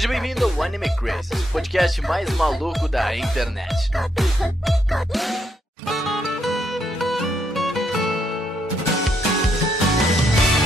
Seja bem-vindo ao Anime Crazy, o podcast mais maluco da internet.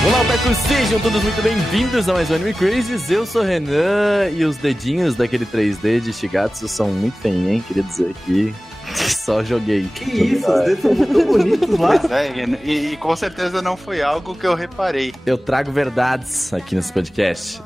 Olá, Otaku, sejam todos muito bem-vindos a mais um Anime Crazes. Eu sou o Renan e os dedinhos daquele 3D de Shigatsu são muito feinhos, hein? Queria dizer aqui. Só joguei. Que isso, os dedos são tão bonitos lá. É, e, e com certeza não foi algo que eu reparei. Eu trago verdades aqui nesse podcast.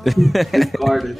Discordo.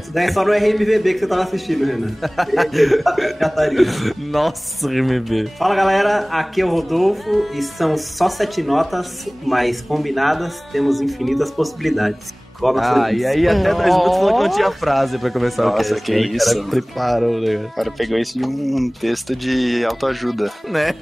Isso daí só no RMVB que você tava assistindo, Renan. Catarina. Nossa, RMB. Fala galera, aqui é o Rodolfo e são só sete notas, mas combinadas temos infinitas possibilidades. Nossa Ah, e aí até dois minutos falou que não tinha frase pra começar o Nossa, cast. que né? isso. O cara preparou, né? O cara pegou isso de um texto de autoajuda. né?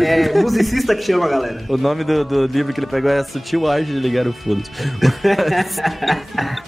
É musicista que chama, galera. O nome do, do livro que ele pegou é Sutil Arte de Ligar o Foda.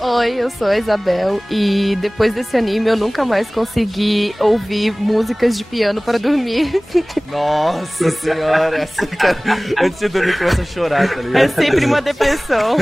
Oi, eu sou a Isabel e depois desse anime eu nunca mais consegui ouvir músicas de piano para dormir. Nossa senhora, essa cara, antes de dormir começa a chorar, tá É ligado? sempre uma depressão.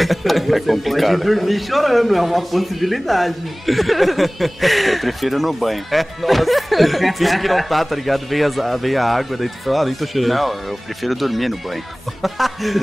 É complicado. Dormir chorando, é uma possibilidade. Eu prefiro no banho. É, nossa. Finge que não tá, tá ligado? Vem, as, vem a água, daí tu fala, ah, nem tô chorando. Não, eu prefiro dormir no banho.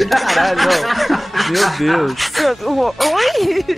Caralho, não. Meu Deus. Oi?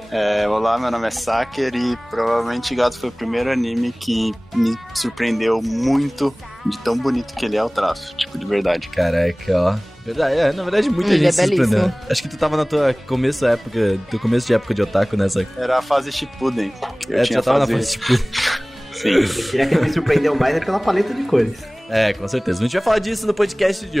É, olá, meu nome é Saker e provavelmente Gato foi o primeiro anime que me surpreendeu muito de tão bonito que ele é o traço, tipo, de verdade. Caraca, ó. Verdade, é, na verdade muita Ele gente é se surpreendeu. Acho que tu tava na tua começo da época, teu começo de época de otaku nessa. Era a fase Shippuden. que Eu É, tu já tava na fase... tipo. Sim. Eu queria que ele me surpreendeu mais é pela paleta de cores. É, com certeza. A gente vai falar disso no podcast de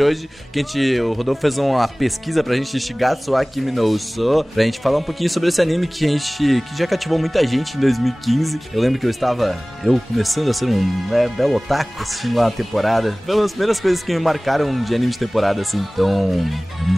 hoje, que a gente, o Rodolfo fez uma pesquisa pra gente de Shigatsu Akimi no Uso, pra gente falar um pouquinho sobre esse anime que a gente, que já cativou muita gente em 2015. Eu lembro que eu estava, eu começando a ser um né, belo otaku, assistindo lá a temporada. Foi uma das primeiras coisas que me marcaram de anime de temporada, assim. Então,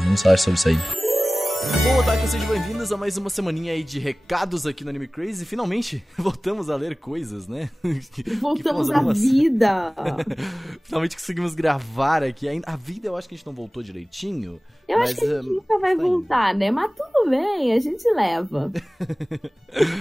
vamos falar sobre isso aí. Bom, Otaku, sejam bem-vindos a mais uma semaninha aí de recados aqui no Anime Crazy. Finalmente, voltamos a ler coisas, né? Voltamos à vida. Finalmente conseguimos gravar aqui. A vida eu acho que a gente não voltou direitinho. Eu mas, acho que a gente hum, nunca vai tá indo. voltar, né? Mas tudo bem, a gente leva.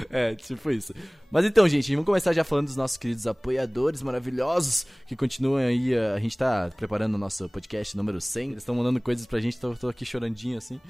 é, tipo isso. Mas então, gente, vamos começar já falando dos nossos queridos apoiadores maravilhosos que continuam aí. A gente tá preparando o nosso podcast número 100. Eles estão mandando coisas pra gente, tô, tô aqui chorandinho assim.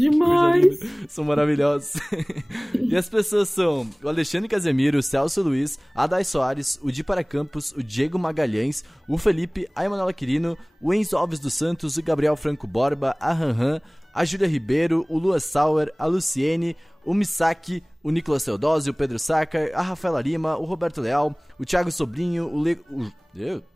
Demais. São maravilhosos. e as pessoas são o Alexandre Casemiro, o Celso Luiz, a Dai Soares, o Di Para Campos, o Diego Magalhães, o Felipe, a Emanuela Quirino, o Enzo Alves dos Santos, o Gabriel Franco Borba, a Ranhan, a Júlia Ribeiro, o Lua Sauer, a Luciene, o Misaki, o Nicolas Teodósio, o Pedro Sacar, a Rafaela Lima, o Roberto Leal, o Thiago Sobrinho, o, Le... o...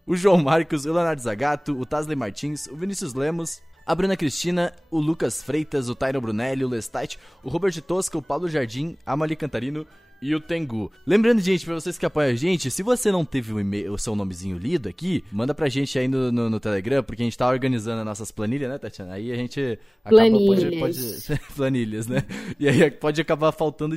O João Marcos, o Leonardo Zagato, o Tasley Martins, o Vinícius Lemos, a Bruna Cristina, o Lucas Freitas, o Tyron Brunelli, o Lestat, o Robert Tosca, o Paulo Jardim, a Mali Cantarino e o Tengu. Lembrando, gente, pra vocês que apoiam a gente, se você não teve o, e-mail, o seu nomezinho lido aqui, manda pra gente aí no, no, no Telegram, porque a gente tá organizando as nossas planilhas, né, Tatiana? Aí a gente acaba... Pode, Planilhas. pode, planilhas, né? E aí pode acabar faltando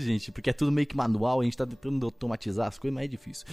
gente, porque é tudo meio que manual, a gente tá tentando automatizar as coisas, mas é difícil.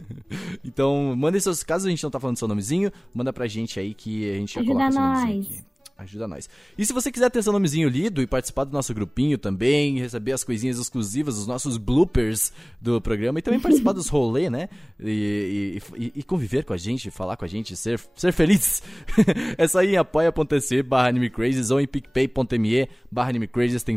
então, mandem seus casos, a gente não tá falando seu nomezinho, manda pra gente aí que a gente já Ajuda coloca seu nomezinho aqui. Ajuda nós. E se você quiser ter seu nomezinho lido e participar do nosso grupinho também, receber as coisinhas exclusivas, os nossos bloopers do programa e também participar dos rolê, né? E, e- e- conviver com a gente, falar com a gente, ser, ser feliz. é só ir em apoia.se barra animecrazes ou em picpay.me barra animecrazes. Tem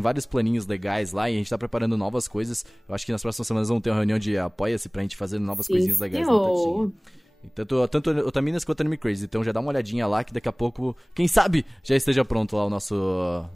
vários planinhos legais lá e a gente tá preparando novas coisas. Eu acho que nas próximas semanas vamos ter uma reunião de apoia-se pra gente fazer novas Sim, coisinhas legais na Tatinha. senhor. E Tanto, tanto Otaminas quanto Anime Crazy. Então já dá uma olhadinha lá que daqui a pouco, quem sabe, já esteja pronto lá o nosso,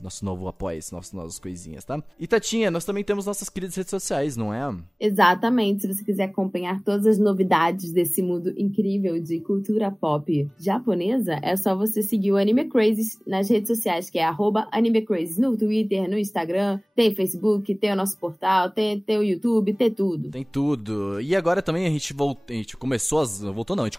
nosso novo apoio, nossas novas coisinhas, tá? E Tatinha, nós também temos nossas queridas redes sociais, não é? Exatamente. Se você quiser acompanhar todas as novidades desse mundo incrível de cultura pop japonesa, é só você seguir o Anime Crazes nas redes sociais, que é arroba Anime Crazes no Twitter, no Instagram, tem Facebook, tem o nosso portal, tem, tem o YouTube, tem tudo. Tem tudo. E agora também a gente voltou, a gente começou as, voltou não, a gente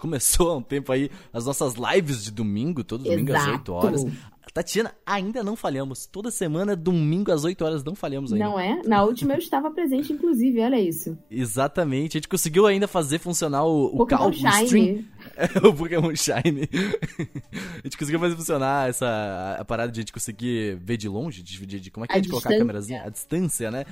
começou há um tempo aí as nossas lives de domingo, todo domingo às 8 horas. Tatiana, ainda não falhamos. Toda semana, domingo às 8 horas, não falhamos ainda. Não é? Na última eu estava presente, inclusive, olha isso. Exatamente. A gente conseguiu ainda fazer funcionar o, o o stream. É o Pokémon Shine. a gente conseguiu fazer funcionar essa a parada de a gente conseguir ver de longe, de, de, de como é que A é de colocar a câmerazinha? A distância, né?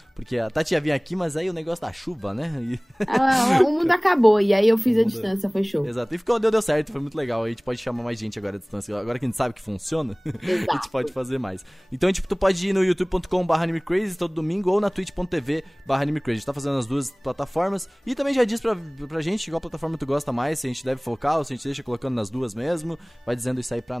Porque a Tati ia vir aqui, mas aí o negócio da chuva, né? E- Ah, o mundo acabou, e aí eu fiz a mundo- distância, foi show. Exato. E ficou, deu, deu certo, foi muito legal. A gente pode chamar mais gente agora à distância. Agora que a gente sabe que funciona, a gente Exato. pode fazer mais. Então, tipo, tu pode ir no youtube.com.br animecrazy todo domingo ou na twitch.tv barra animecrazy. A gente tá fazendo as duas plataformas. E também já diz pra, pra gente qual plataforma tu gosta mais, se a gente deve focar ou se a gente deixa colocando nas duas mesmo. Vai dizendo isso aí pra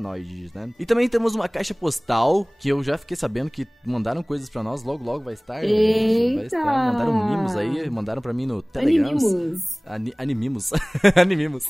nós, né? E também temos uma caixa postal, que eu já fiquei sabendo que mandaram coisas pra nós, logo logo vai estar. Vai Eita! estar. Mandaram mimos aí, mandaram pra mim no Telegram. Animimos. Ani animimos. animimos.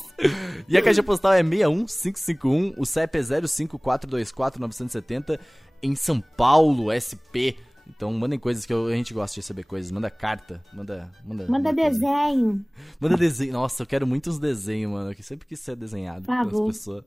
E a caixa postal é 61551, o CEP é 05424-970, em São Paulo, SP. Então mandem coisas que eu- a gente gosta de receber coisas. Manda carta, manda. Manda, Manda coisa. desenho. Manda desenho. Nossa, eu quero muito uns desenhos, mano. Que sempre quis ser desenhado Por pelas pessoas.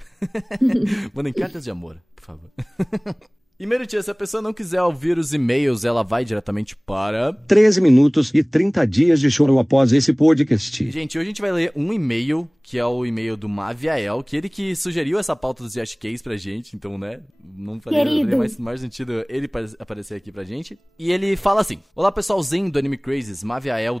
Mandem cartas de amor, por favor. E Meritia, se a pessoa não quiser ouvir os e-mails, ela vai diretamente para. 13 minutos e 30 dias de choro após esse podcast. Gente, hoje a gente vai ler um e-mail, que é o e-mail do Maviael, que ele que sugeriu essa pauta dos Yashikeis pra gente, então, né, não faria mais, mais sentido ele pa- aparecer aqui pra gente. E ele fala assim, Olá pessoal zen do Anime Crazes, Maviael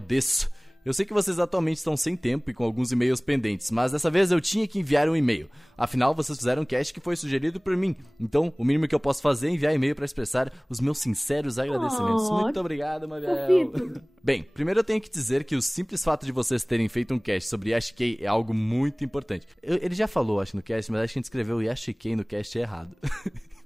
Desso. Eu sei que vocês atualmente estão sem tempo e com alguns e-mails pendentes, mas dessa vez eu tinha que enviar um e-mail. Afinal, vocês fizeram um cast que foi sugerido por mim. Então, o mínimo que eu posso fazer é enviar e-mail pra expressar os meus sinceros agradecimentos. Oh, Muito obrigado, fofito. Bem, primeiro eu tenho que dizer que o simples fato de vocês terem feito um cast sobre Yashikei é algo muito importante. Eu- ele já falou, acho, no cast, mas acho que a gente escreveu Yashikei no cast errado.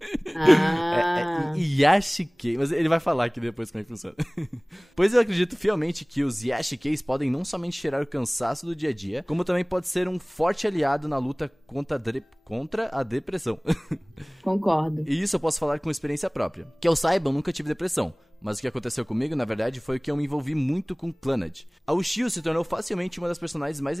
Ah. É, é Yashikei, mas ele vai falar aqui depois como é que funciona. pois eu acredito fielmente que os Yashikeis podem não somente tirar o cansaço do dia a dia, como também pode ser um forte aliado na luta contra a, dre- contra a depressão. Concordo. E isso eu posso falar com experiência própria. Que eu saiba, eu nunca tive depressão. Mas o que aconteceu comigo, na verdade, foi que eu me envolvi muito com Clannad. A Ushio se tornou facilmente uma das personagens mais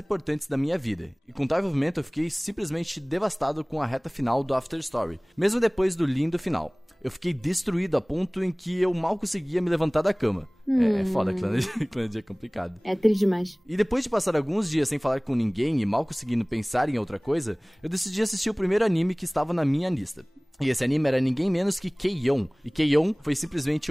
importantes da minha vida. E com tal envolvimento eu fiquei simplesmente devastado com a reta final do After Story. Mesmo depois do lindo final. Eu fiquei destruído a ponto em que eu mal conseguia me levantar da cama. É, é foda, Clannad, Clannad é complicado. É triste demais. E depois de passar alguns dias sem falar com ninguém e mal conseguindo pensar em outra coisa, eu decidi assistir o primeiro anime que estava na minha lista. E esse anime era ninguém menos que Keion. E Keion foi simplesmente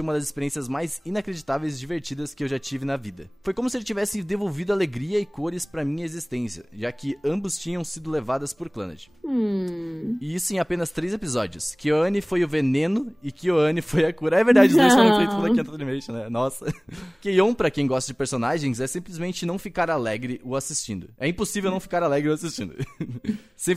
uma das experiências mais inacreditáveis e divertidas que eu já tive na vida. Foi como se ele tivesse devolvido alegria e cores pra minha existência, já que ambos tinham sido levadas por Clannad. Hum. E isso em apenas três episódios. Kyoane foi o veneno e Kyoane foi a cura. É verdade, os dois foram feitos pela Kyoto Animation, né? Nossa. Keion, pra quem gosta de personagens, é simplesmente não ficar alegre o assistindo. É impossível não ficar alegre o assistindo. Sem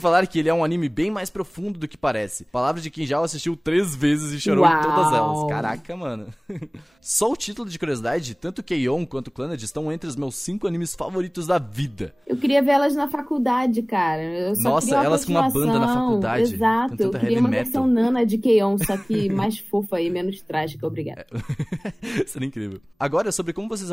falar que ele é um anime bem mais profundo do que parece. Palavras de o assistiu três vezes e chorou em Uau. todas elas. Caraca, mano. Só o título de curiosidade, tanto Keion quanto Clannad estão entre os meus cinco animes favoritos da vida. Eu queria ver elas na faculdade, cara. Nossa, elas com uma banda na faculdade, Exato. Eu queria uma metal. versão nana de Keion, só que mais fofa e menos trágica, obrigada. Seria incrível. Agora, sobre como vocês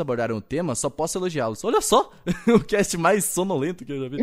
abordaram o tema, só posso elogiá-los. Olha só! o cast mais sonolento que eu já vi.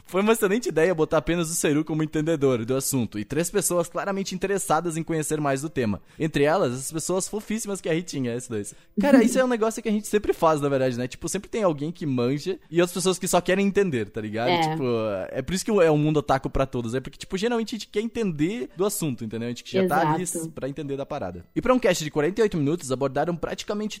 Foi uma excelente ideia botar apenas o Seru como entendedor do assunto e três pessoas claramente interessadas em conhecer mais do tema. Entre elas, as pessoas fofíssimas que a Ritinha, esses dois. Cara, isso é um negócio que a gente sempre faz, na verdade, né? Tipo, sempre tem alguém que manja e outras pessoas que só querem entender, tá ligado? É. Tipo, é por isso que é um mundo otaku pra todos. É porque, tipo, geralmente a gente quer entender do assunto, entendeu? A gente já tá ali Exato. pra entender da parada. E pra um cast de 48 minutos, abordaram praticamente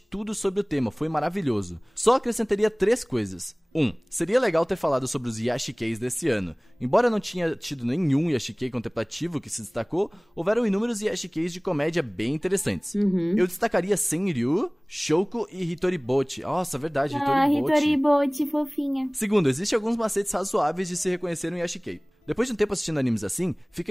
tudo sobre o tema, foi maravilhoso. Só acrescentaria três coisas. 1. Um, seria legal ter falado sobre os Yashikeis desse ano. Embora não tinha tido nenhum Yashikei contemplativo que se destacou, houveram inúmeros Yashikeis de comédia bem interessantes. Eu destacaria Senryu, Shouko e Hitoribochi. Nossa, verdade, Ah, Hitoribochi. Hitoribochi, fofinha. Segundo, existem alguns macetes razoáveis de se reconhecer um Yashikei. Depois de um tempo assistindo animes assim, fica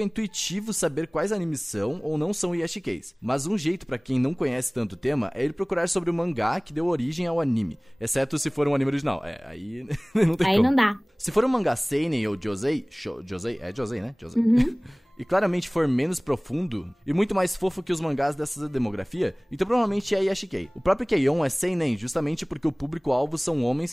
intuitivo saber quais animes são ou não são Yashikeis. Mas um jeito pra quem não conhece tanto o tema é ele procurar sobre o mangá que deu origem ao anime, exceto se for um anime original. É, aí não tem Aí como. não dá. Se for um mangá seinen ou josei, josei, é josei, né? Josei. Uhum. e claramente for menos profundo e muito mais fofo que os mangás dessa demografia, então provavelmente é Yashikei. O próprio Keion é seinen justamente porque o público-alvo são homens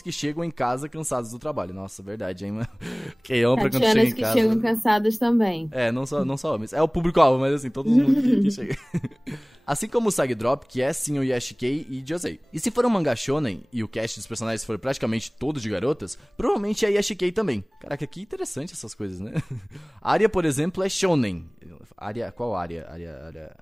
que chegam em casa cansados do trabalho. Nossa, verdade, hein, mano? Keion pra quando chega em que casa... chegam cansadas também. É, não só, não só homens. É o público-alvo, mas assim, todo mundo que, que chega. Assim como o Sag Drop, que é sim o Yashikei e Josei. E se for um mangá shonen, e o cast dos personagens for praticamente todo de garotas, provavelmente é Yashikei também. Caraca, que interessante essas coisas, né? Arya, por exemplo, é shonen. Arya, qual? Arya, Arya...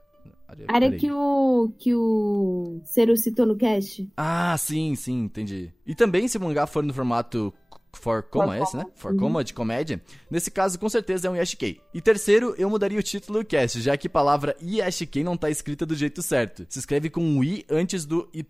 Arya, Área peraí. que o. que o Cero citou no cast. Ah, sim, sim, entendi. E também se o mangá for no formato for coma, é esse, né? For coma de comédia. Nesse caso, com certeza é um Yashikei. E terceiro, eu mudaria o título do cast, já que a palavra Yashikei não tá escrita do jeito certo. Se escreve com um I antes do Y.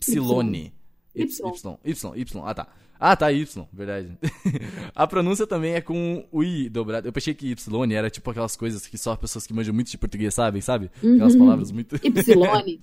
Y, Y, Y, Y. Ah, tá. Ah, tá, Y, verdade. a pronúncia também é com o I dobrado. Eu pensei que Y era tipo aquelas coisas que só pessoas que manjam muito de português sabem, sabe? Aquelas palavras muito. Y.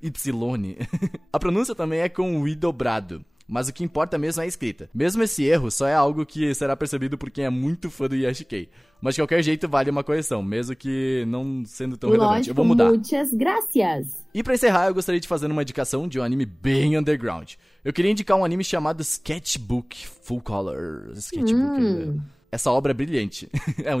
Y. A pronúncia também é com o I dobrado. Mas o que importa mesmo é a escrita. Mesmo esse erro só é algo que será percebido por quem é muito fã do Yashikei. Mas de qualquer jeito vale uma correção, mesmo que não sendo tão relevante. Lógico, Eu vou mudar. muitas gracias. E pra encerrar, eu gostaria de fazer uma indicação de um anime bem underground. Eu queria indicar um anime chamado Sketchbook Full Color. Sketchbook. Hum. Essa obra é brilhante. é um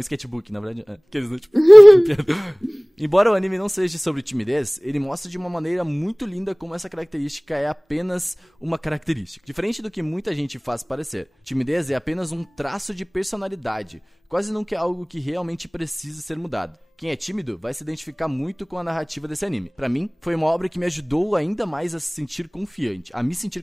sketchbook, na verdade. É, aqueles, né, tipo, piada. Embora o anime não seja sobre timidez, ele mostra de uma maneira muito linda como essa característica é apenas uma característica. Diferente do que muita gente faz parecer. Timidez é apenas um traço de personalidade. Quase nunca é algo que realmente precisa ser mudado. Quem é tímido vai se identificar muito com a narrativa desse anime. Pra mim, foi uma obra que me ajudou ainda mais a se sentir confiante, a me sentir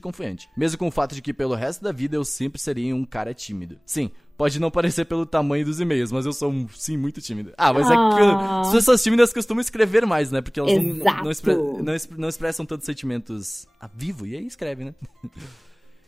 confiante, mesmo com o fato de que pelo resto da vida eu sempre serei um cara tímido. Sim, pode não parecer pelo tamanho dos e-mails, mas eu sou sim muito tímido. Ah, mas é que Ah. as pessoas tímidas costumam escrever mais, né? Porque elas não, não, expre- não não expressam tantos sentimentos a vivo e aí escreve, né?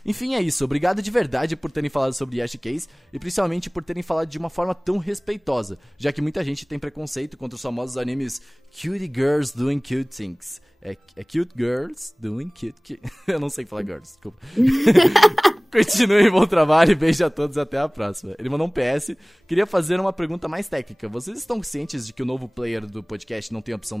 Enfim, é isso. Obrigado de verdade por terem falado sobre Yashi Case e principalmente por terem falado de uma forma tão respeitosa, já que muita gente tem preconceito contra os famosos animes Cutie Girls Doing Cute Things. É, é Cute Girls Doing Cute... cu- Eu não sei falar girls, desculpa. Continuem, bom trabalho e beijo a todos até a próxima. Ele mandou um PS. Queria fazer uma pergunta mais técnica. Vocês estão cientes de que o novo player do podcast não tem opção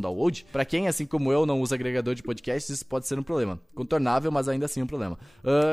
download? Pra quem, assim como eu, não usa agregador de podcasts, isso pode ser um problema. Contornável, mas ainda assim um problema.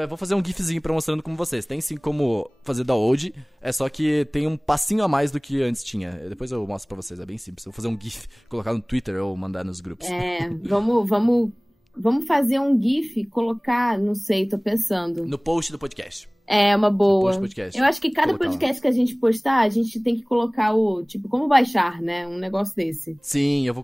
Eu vou fazer um gifzinho pra mostrando como vocês. Tem sim como fazer download, é só que tem um passinho a mais do que antes tinha. Depois eu mostro pra vocês, é bem simples. Eu vou fazer um gif, colocar no Twitter ou mandar nos grupos. É, vamos, vamos, vamos fazer um GIF, colocar, não sei, tô pensando. No post do podcast. É uma boa. Eu acho que cada Colocar lá. podcast que a gente postar, a gente tem que colocar o, tipo, como baixar, né? Um negócio desse. Sim, eu vou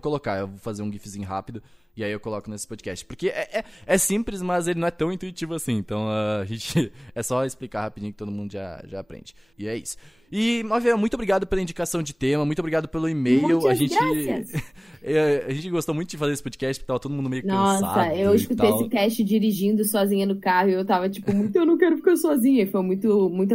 colocar. Eu vou fazer um gifzinho rápido e aí eu coloco nesse podcast. Porque é, é, é simples, mas ele não é tão intuitivo assim. Então ah, a gente é só explicar rapidinho que todo mundo já, já aprende. E é isso. E, Mavia, muito obrigado pela indicação de tema, muito obrigado pelo e-mail. Muitas A gente, é, a gente gostou muito de fazer esse podcast, porque tava todo mundo meio Nossa, cansado. eu e escutei esse cast dirigindo sozinha no carro e eu tava, tipo, muito, eu não quero ficar sozinha. E foi muito, muito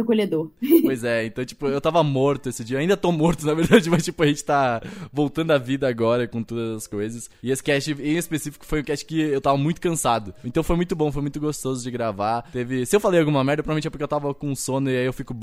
acolhedor. Pois é, então, tipo, eu tava morto esse dia. Eu ainda tô morto, na verdade, mas, tipo, a gente tá voltando à vida agora com todas as coisas. E esse cast, em específico, foi um cast que eu tava muito cansado. Então foi muito bom, foi muito gostoso de gravar. Teve. Se eu falei alguma merda, provavelmente é porque eu tava com sono e aí eu fico.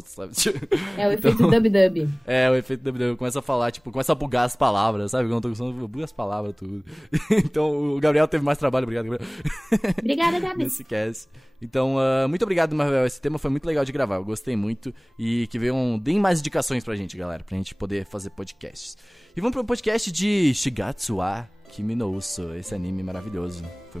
Sabe? É o efeito dub-dub. É, o efeito da eu começo a falar, tipo, começa a bugar as palavras, sabe? Quando eu tô eu bugo as palavras, tudo. então o Gabriel teve mais trabalho, obrigado, Gabriel. Obrigada, Gabi. nesse cast. Então, ah, muito obrigado, Marvel. Esse tema foi muito legal de gravar. Eu gostei muito. E que venham, deem mais indicações pra gente, galera. Pra gente poder fazer podcasts. E vamos pro podcast de Shigatsu wa Kimi no Uso. Esse anime maravilhoso. Foi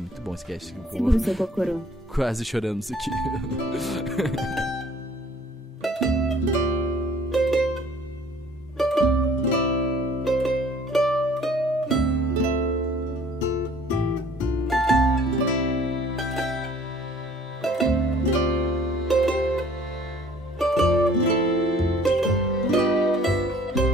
muito bom esse cast. Segura o seu. Quase choramos aqui.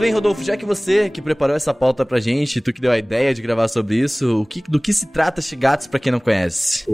Bem, Rodolfo, já que você que preparou essa pauta pra gente, tu que deu a ideia de gravar sobre isso, o que, do que se trata Shigatsu pra quem não conhece?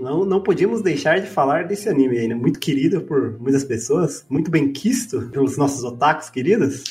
Não, não podíamos deixar de falar desse anime aí, né? Muito querido por muitas pessoas, muito bem quisto pelos nossos otakus queridos.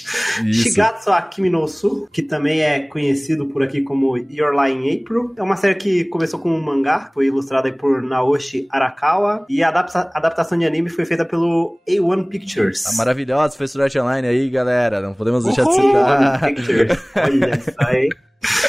Isso. Shigatsu Akimi no Su, que também é conhecido por aqui como Your Lie in April. É uma série que começou com um mangá, foi ilustrada por Naoshi Arakawa, e a adapta- adaptação de anime foi feita pelo A1 Pictures. Tá maravilhosa, foi Art Online aí, galera. Não podemos deixar de Uhul, citar. A1 Pictures. Olha só aí.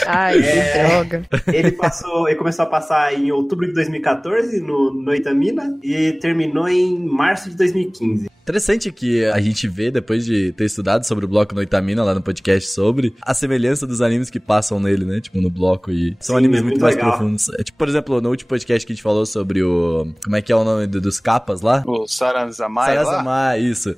Ai, que droga. Ele passou, ele começou a passar em outubro de 2014 no Noitamina e terminou em março de 2015. Interessante que a gente vê, depois de ter estudado sobre o bloco Noitamina lá no podcast sobre, a semelhança dos animes que passam nele, né? Tipo, no bloco e... São Sim, animes é muito, muito mais profundos. É, tipo, por exemplo, no último podcast que a gente falou sobre o... Como é que é o nome do- dos capas lá? O Sarazamai lá? Sarazamai, isso.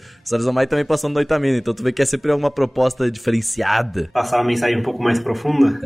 Sarazamai também passou no Noitamina, então tu vê que é sempre uma proposta diferenciada. Passar uma mensagem um pouco mais profunda.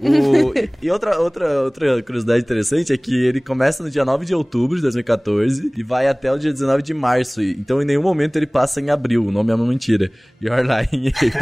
O- e outra, outra, outra curiosidade interessante é que ele começa no dia 9 de outubro de 2014 e vai até o dia 19 de março. E- Então, em nenhum momento ele passa em abril. O nome é uma mentira. Your Line April.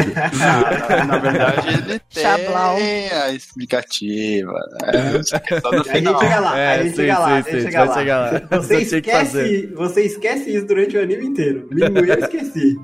Ah, na verdade, ele tem Chablau. a explicativa. Né? É só no A gente final. chega lá, É, a gente sim, chega lá, sim, a gente sim, chega lá. chegar lá. Você esquece, você esquece isso durante o anime inteiro. Mesmo eu esqueci.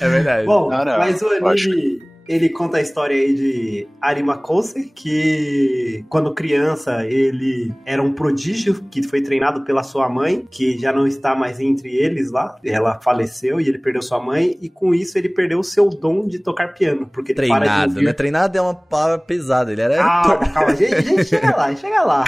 É verdade. Bom, Não, não, mas o lógico. anime, ele conta a história aí de Arima Kose, que quando criança ele era um prodígio que foi treinado pela sua mãe, que já não está mais entre eles lá. Ela faleceu e ele perdeu sua mãe, e com isso ele perdeu o seu dom de tocar piano, porque ele para de Treinado, ouvir né? Treinado é uma palavra pesada. Ele era. Calma, calma, a gente, a gente chega lá, gente chega lá.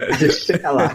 A gente chega lá.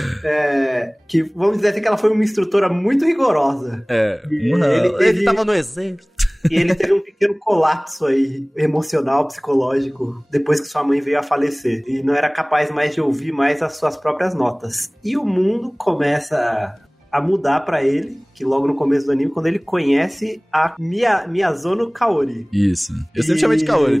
É, que vamos dizer assim que ela foi uma instrutora muito rigorosa. É. Ele ele, teve- tava no exército. E ele teve um pequeno colapso aí, emocional, psicológico, depois que sua mãe veio a falecer. E não era capaz mais de ouvir mais as suas próprias notas. E o mundo começa a mudar pra ele, que logo no começo do anime, quando ele conhece a Mia, Miyazono Kaori. Isso. Eu sempre E- chamei de Kaori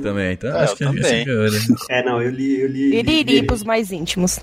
também, então É, acho eu que acho também. é Kaori. É, não, eu li. Eu li, li- Iriri li- pros mais íntimos.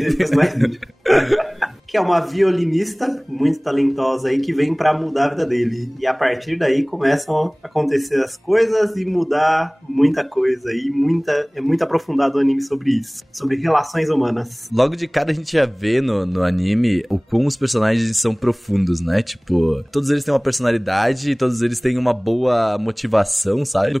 Os mais íntimos. que é uma violinista muito talentosa aí que vem pra mudar a vida dele. E a partir daí começam a acontecer as coisas e mudar muita coisa. E muita, é muito aprofundado o anime sobre isso. Sobre relações humanas. Logo de cara a gente já vê no, no anime o como os personagens são profundos, né? Tipo, todos eles têm uma personalidade, todos eles têm uma boa motivação, sabe? No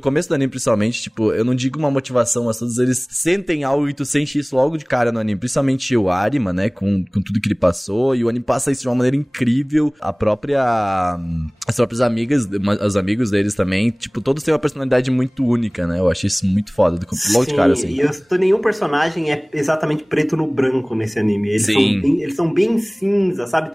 começo do anime, principalmente, tipo, eu não digo uma motivação, mas todos eles sentem algo e tu sente isso logo de cara no anime. Principalmente o Arima, né? Com, com tudo que ele passou. E o anime passa isso de uma maneira incrível. A própria. hum, As próprias amigas, os amigos deles também, tipo, todos têm uma personalidade muito única, né? Eu achei isso muito foda. do- Logo de Sim, cara, assim. E eu, nenhum personagem é exatamente preto no branco nesse anime. Eles, Sim. São, bem, eles são bem cinza, sabe?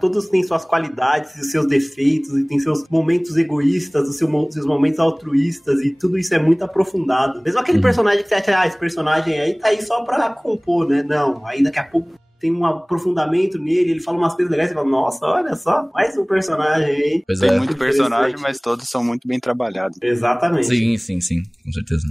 Todos têm suas qualidades e seus defeitos, e tem seus momentos egoístas, os seus momentos altruístas, e tudo isso é muito aprofundado. Mesmo aquele Uhum. personagem que você acha, ah, esse personagem aí tá aí só pra compor, né? Não, aí daqui a pouco tem um aprofundamento nele, ele fala umas coisas legais, você fala, nossa, olha só, mais um personagem aí. Pois Tem é. muito personagem, mas todos são muito bem trabalhados. Exatamente. Sim, sim, sim, com certeza.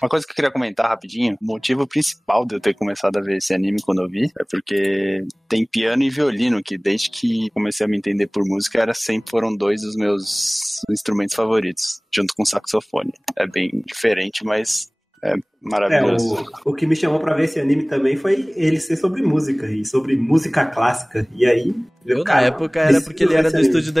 Uma coisa que eu queria comentar rapidinho, o motivo principal de eu ter começado a ver esse anime quando eu vi é porque tem piano e violino, que desde que comecei a me entender por música, era sempre foram dois dos meus instrumentos favoritos, junto com saxofone. É bem diferente, mas é É, maravilhoso. o, o que me chamou pra ver esse anime também foi ele ser sobre música e sobre música clássica. E aí. Eu, na época, era porque ele era do estúdio da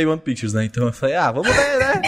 One Pictures, né? Então eu falei, ah, vamos ver, né?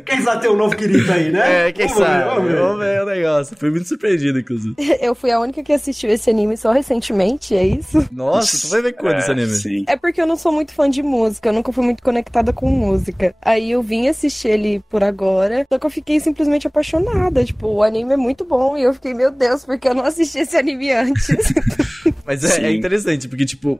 Quem sabe tem um novo querido aí, né? é, quem Vamos ver, sabe? vamos ver. Vamos ver o negócio. Fui muito surpreendido, inclusive. Eu fui a única que assistiu esse anime só recentemente, é isso? Nossa, tu vai ver quando É, esse anime? Sim. É porque eu não sou muito fã de música, eu nunca fui muito conectada com música. Aí eu vim assistir ele por agora, só que eu fiquei simplesmente apaixonada. Tipo, o anime é muito bom e eu fiquei, meu Deus, porque eu não assisti esse anime antes. Mas é, é interessante, porque, tipo,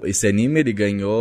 esse anime ele ganhou.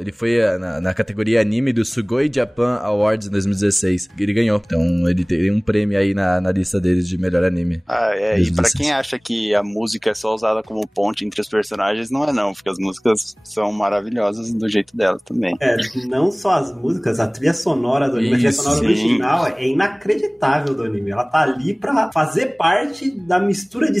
Ele foi eh, na, na categoria anime do Sugoi Japan Awards em 2016. Ele ganhou. Então ele tem um prêmio aí na, na lista deles de melhor anime. Ah, é, e pra 2016. quem acha que a música é só usada como ponte entre os personagens, não é não, porque as músicas são maravilhosas do jeito delas também. É, não só as músicas, a trilha sonora do anime, a trilha Isso, sonora sim. original é inacreditável do anime. Ela tá ali pra fazer parte da mistura de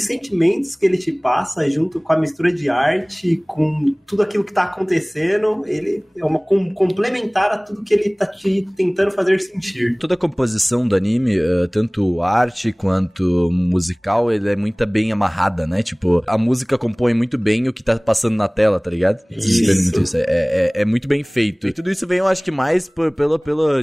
sentimentos que ele te passa, junto com a mistura de arte, com tudo aquilo que tá acontecendo. Ele é uma com- complementar a tudo que ele tá te tentando fazer sentir. Toda a composição do anime, eh, tanto arte quanto musical, ele é muito bem amarrada, né? Tipo, a música compõe muito bem o que tá passando na tela, tá ligado? Isso. isso. É, é, é muito bem feito. E tudo isso vem, eu acho que mais por- pelo, pelo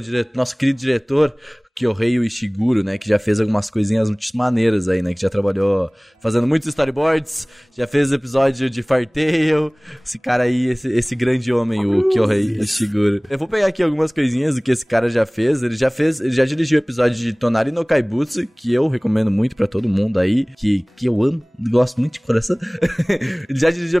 dire- nosso querido diretor, Kyohei Ishiguro, né? Que já fez algumas coisinhas muito maneiras aí, né? Que já trabalhou fazendo muitos storyboards, já fez episódio de Fartail. Esse cara aí, esse, esse grande homem, o Kyohei Ishiguro. Eu vou pegar aqui algumas coisinhas do que esse cara já fez. Ele já fez, ele já dirigiu o episódio de Tonari no Kaibutsu, que eu recomendo muito pra todo mundo aí, que, que eu amo, gosto muito de coração. ele já dirigiu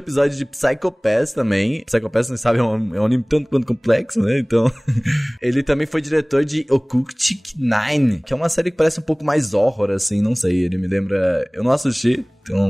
o episódio de Psycho Pass também. Psycho Pass, não sabe, é um, é um anime tanto quanto complexo, né? Então, ele também foi diretor de Okutik Nine, que é uma série que parece um pouco mais horror, assim, não sei. Ele me lembra. Eu não assisti, então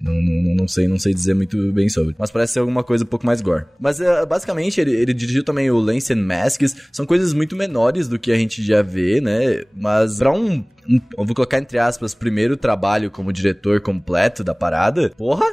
não, não, não, sei, não sei dizer muito bem sobre. Mas parece ser alguma coisa um pouco mais gore. Mas uh, basicamente ele, ele, dirigiu também o Lance and Masks. São coisas muito menores do que a gente já vê, né? Mas pra um, um eu vou colocar entre aspas, primeiro trabalho como diretor completo da parada, porra!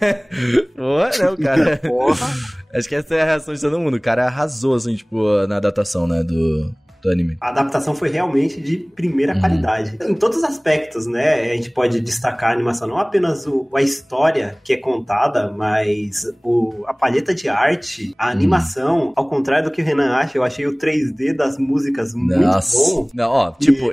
Porra, né, o cara. Porra. Acho que essa é a reação de todo mundo. O cara arrasou, assim, tipo, na adaptação, né, do, do anime. A adaptação foi realmente de primeira uhum. qualidade. Em todos os aspectos, né? A gente pode destacar a animação, não apenas o, a história que é contada, mas o, a palheta de arte, a uhum. animação. Uhum. Ao contrário do que o Renan acha, eu achei o 3D das músicas Nossa. muito bom. Não, ó, tipo,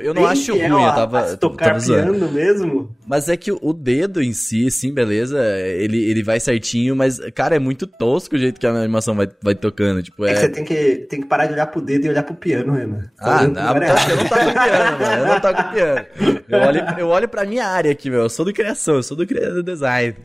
eu não acho ruim, eu tava. A tocar tava piano mesmo. Mas é que o dedo em si, sim, beleza, ele, ele vai certinho, mas, cara, é muito tosco o jeito que a animação vai, vai tocando. Tipo, é... é que você tem que, tem que parar de olhar pro dedo e olhar pro piano, Renan. Ah, não, eu não toco piano, mano. Eu não toco piano. Eu olho, eu olho pra minha área aqui, meu. Eu sou do criação, eu sou do, do design.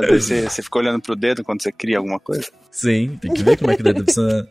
Mas você, você fica olhando pro dedo quando você cria alguma coisa? Sim, tem que ver como é que o dedo precisa.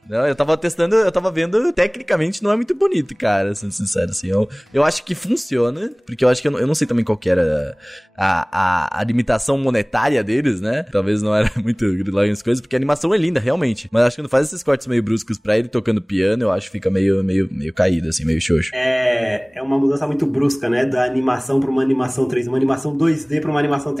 Não, eu tava testando, eu tava vendo, tecnicamente não é muito bonito, cara, sendo sincero, assim. Eu, eu acho que funciona, porque eu acho que eu não, eu não sei também qual que era a, a, a, limitação monetária deles, né? Talvez não era muito lá as coisas, porque a animação é linda, realmente. Mas acho que quando faz esses cortes meio bruscos pra ele tocando piano, eu acho que fica meio, meio, meio caído, assim, meio xoxo. É, é uma mudança muito brusca, né? Da animação pra uma animação 3D, uma animação 2D pra uma animação 3D.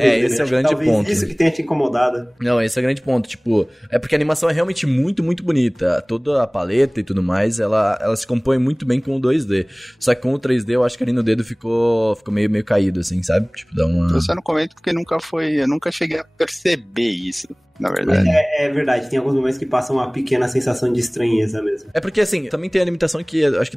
É, esse né? é o grande Talvez ponto. Isso que tenha te incomodado. Não, esse é o grande ponto. Tipo, é porque a animação é realmente muito, muito bonita. Toda a paleta e tudo mais, ela, ela se compõe muito bem com o 2D. Só que com o 3D, eu acho que ali no dedo ficou, ficou meio, meio caído, assim, sabe? Tipo, dá uma. Você não comenta porque nunca foi. Eu nunca cheguei a perceber isso na verdade. É, é, verdade, tem alguns momentos que passam uma pequena sensação de estranheza mesmo. É porque, assim, também tem a limitação que acho que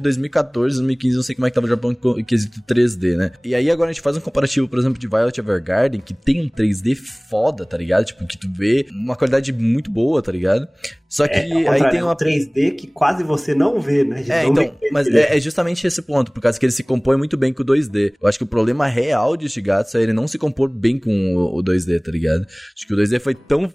2014, 2015, não sei como é que tava o Japão em quesito 3D, né? E aí agora a gente faz um comparativo, por exemplo, de Violet Evergarden, que tem um 3D foda, tá ligado? Tipo, que tu vê uma qualidade muito boa, tá ligado? Só que é, aí tem uma 3D que quase você não vê, né? É, então, mas é, é, justamente esse ponto, por causa que ele se compõe muito bem com o 2D. Eu acho que o problema real de Shigatsu é ele não se compor bem com o 2D, tá ligado? Acho que o 2D foi tão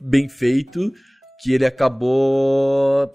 bem feito que ele acabou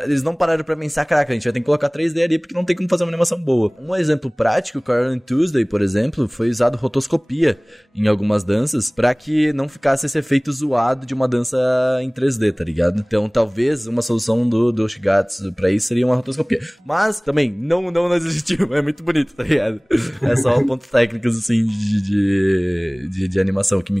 eles não pararam pra pensar, caraca, a gente vai ter que colocar 3D ali porque não tem como fazer uma animação boa. Um exemplo prático, Iron Tuesday, por exemplo, foi usado rotoscopia em algumas danças para que não ficasse esse efeito zoado de uma dança em 3D, tá ligado? Então, talvez uma solução do, do Shigatsu pra isso seria uma rotoscopia. Mas, também, não, não não existiu, é muito bonito, tá ligado? É só pontos técnicos, assim, de, de, de, de, animação que me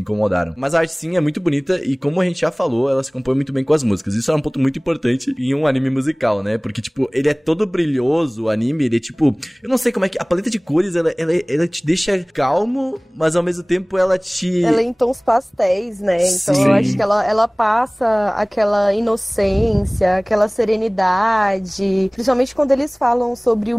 incomodaram. Mas a arte, sim, é muito bonita e, como a gente já falou, ela se compõe muito bem com as músicas. Isso é um ponto muito importante em um anime musical, né? Porque, tipo, ele é todo brilhoso, o anime, ele é tipo. Eu não sei como é que. A paleta de cores, ela, ela, ela te deixa calmo, mas ao mesmo tempo ela te. Ela é em tons pastéis, né? Então Sim. eu acho que ela, ela passa aquela inocência, aquela serenidade. Principalmente quando eles falam sobre o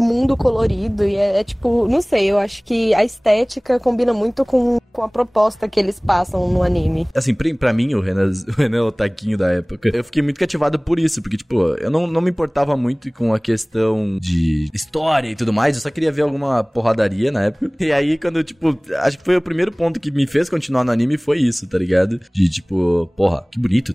mundo colorido. E é, é tipo, não sei, eu acho que a estética combina muito com, com a proposta que eles passam no anime. Assim, pra, pra mim, o Renan, o Renan é o taquinho da época. Eu fiquei muito cativado por isso, porque, tipo, eu não, não me importava muito com a questão de história e tudo mais, eu só queria ver alguma porradaria na época. E aí, quando, tipo, acho que foi o primeiro ponto que me fez continuar no anime foi isso, tá ligado? De, tipo, porra, que bonito,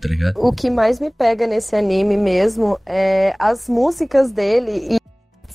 tá ligado? O que mais me pega nesse anime mesmo é as músicas dele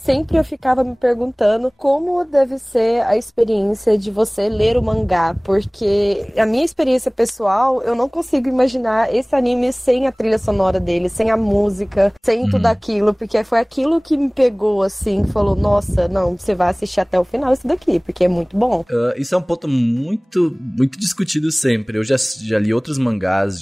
sempre eu ficava me perguntando como deve ser a experiência de você ler o mangá, porque a minha experiência pessoal, eu não consigo imaginar esse anime sem a trilha sonora dele, sem a música, sem uhum. tudo aquilo, porque foi aquilo que me pegou assim, falou: "Nossa, não, você vai assistir até o final isso daqui, porque é muito bom". Uh, isso é um ponto muito muito discutido sempre. Eu já, já li outros mangás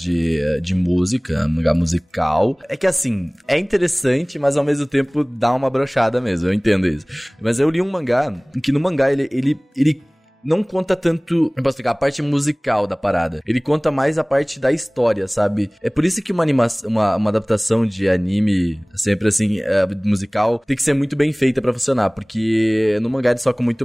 de, de música, mangá musical. É que assim, é interessante, mas ao mesmo tempo dá uma brochada mesmo mesmo, eu entendo isso. Mas eu li um mangá, que no mangá ele, ele, ele não conta tanto, eu posso explicar, a parte musical da parada. Ele conta mais a parte da história, sabe? É por isso que uma animação, uma, uma adaptação de anime, sempre assim, é, musical, tem que ser muito bem feita para funcionar, porque no mangá eles focam muito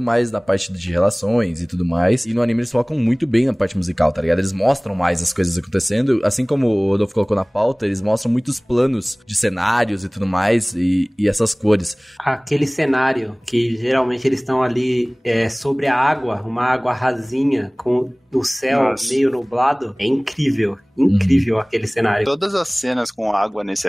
mais na parte de relações e tudo mais, e no anime eles focam muito bem na parte musical, tá ligado? Eles mostram mais as coisas acontecendo, assim como o Rodolfo colocou na pauta, eles mostram muitos planos de cenários e tudo mais, e, e essas cores. Aquele cenário que geralmente eles estão ali é, sobre a água, uma água rasinha com o céu Nossa. meio nublado, é incrível. Incrível aquele cenário. Todas as cenas com água nesse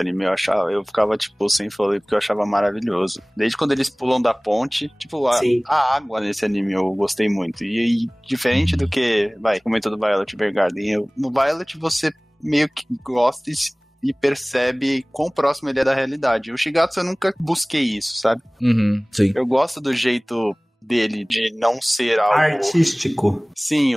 anime eu achava, eu ficava tipo sem fôlego porque eu achava maravilhoso. Desde quando eles pulam da ponte, tipo a, a água nesse anime eu gostei muito. E, e diferente do que, vai, comentou do Violet Evergarden, eu, no Violet você meio que gosta e, se- e percebe quão próximo ele é da realidade. O Shigatsu eu nunca busquei isso, sabe? Uhum, sim. Eu gosto do jeito dele de não ser algo Artístico. Sim,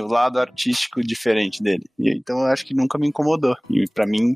o lado artístico diferente dele. E, então eu acho que nunca me incomodou. E pra mim,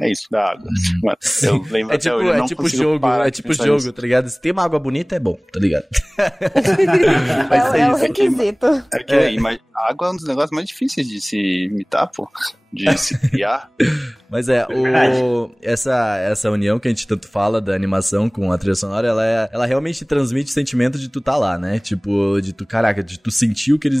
é isso, da água. Mas eu lembro É até tipo, hoje, eu é não tipo jogo, é tipo jogo, nisso. tá ligado? Se tem uma água bonita, é bom, tá ligado? É, Vai ser é um isso. requisito. É que ima- a água é um dos negócios mais difíceis de se imitar, pô. De se criar. Mas é, o, essa, essa união que a gente tanto fala da animação com a trilha sonora, ela, é, ela realmente transmite o sentimento de tu tá lá, né? Tipo, de tu, caraca, de tu sentir o que eles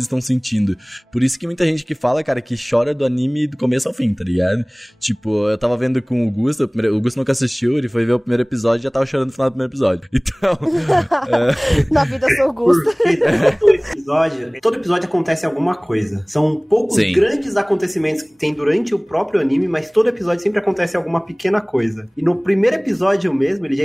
estão sentindo. Por isso que muita gente que fala, cara, que chora do anime do começo ao fim, tá ligado? Tipo, eu tava vendo com o Gusto, o, primeiro- o Gusto nunca assistiu, ele foi ver o primeiro episódio e já tava chorando no final do primeiro episódio. Então, Na vida sou. Porque todo episódio, todo episódio acontece alguma coisa. São poucos Sim. grandes acontecimentos que tem durante o próprio anime, mas todo episódio sempre acontece alguma pequena coisa. E no primeiro episódio mesmo, ele já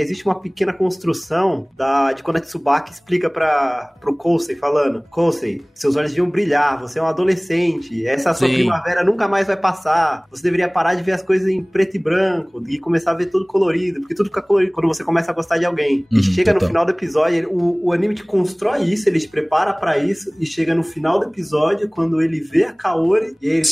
existe uma pequena construção da, de quando a Tsubaki explica para pro Kousei falando: Kousei, seus olhos deviam brilhar, você é um adolescente, essa sua Sim. primavera nunca mais vai passar. Você deveria parar de ver as coisas em preto e branco e começar a ver tudo colorido, porque tudo fica colorido quando você começa a gostar de alguém. Uhum, e chega no total. final do episódio, ele- o, o anime te constrói isso, ele te prepara pra isso, e chega no final do episódio, quando ele vê a Kaori, e ele Sim.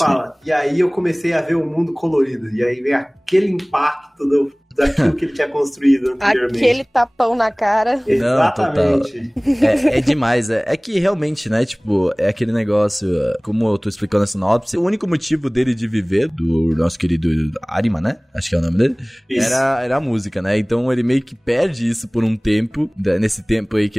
fala, e aí eu comecei a ver o mundo colorido, e aí vem aquele impacto do, daquilo que ele tinha construído anteriormente. Aquele tapão na cara. Exatamente. É, é demais. É, é que realmente, né? Tipo, é aquele negócio, como eu tô explicando na sinopse, o único motivo dele de viver, do nosso querido Arima, né? Acho que é o nome dele. Isso. Era, era a música, né? Então ele meio que perde isso por um tempo. Nesse tempo aí que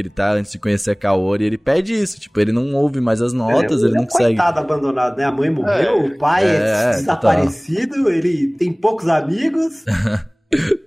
ele tá, antes de conhecer a Kaori, ele perde isso. Tipo, ele não ouve mais as notas, ele é não consegue. coitado abandonado, né? A mãe morreu, o pai é, É, desaparecido, ele tem poucos amigos.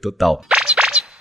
Total.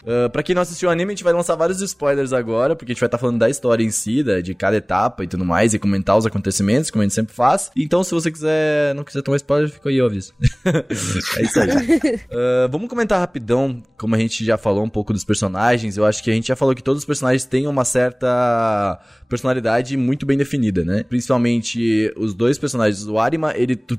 Uh, pra quem não assistiu o anime, a gente vai lançar vários spoilers agora, porque a gente vai estar falando da história em si, da- de cada etapa e tudo mais, e comentar os acontecimentos, como a gente sempre faz. Então, se você quiser, não quiser tomar spoiler, fica aí, aviso. é isso aí. Uh, vamos comentar rapidão, como a gente já falou um pouco dos personagens. Eu acho que a gente já falou que todos os personagens têm uma certa personalidade muito bem definida, né? Principalmente os dois personagens. O Arima, ele, tu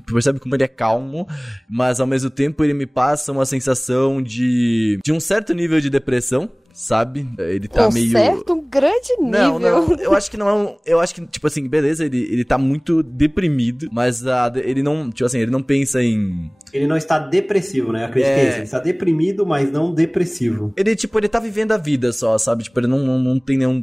percebe como ele é calmo, mas ao mesmo tempo ele me passa uma sensação de, de um certo nível de depressão, sabe? Ele tá um meio. certo, um grande nível. Não, não, eu acho que não é um. Eu acho que, tipo assim, beleza, ele, ele tá muito deprimido, mas ah, ele não, tipo assim, ele não pensa em. Ele não está depressivo, né? Eu acredito que É. é isso. Ele está deprimido, mas não depressivo. Ele, tipo, ele tá vivendo a vida só, sabe? Tipo, ele não, não, não tem nenhum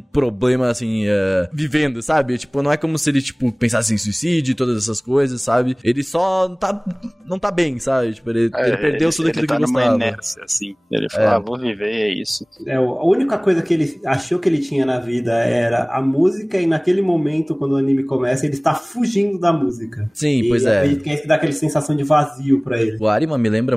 problema, assim, eh, vivendo, sabe? Tipo, não é como se ele, tipo, pensasse em suicídio e todas essas coisas, sabe? Ele só tá, não tá bem, sabe? Tipo, ele, É, ele perdeu tudo ele aquilo tá que numa gostava. inércia, assim. Ele fala, É. ah, vou viver, é isso. É, a única coisa que ele achou que ele tinha na vida era a música, e naquele momento, quando o anime começa, ele está fugindo da música. Sim, e pois é. que é isso que dá aquela sensação de vazio pra ele. O Arima me lembra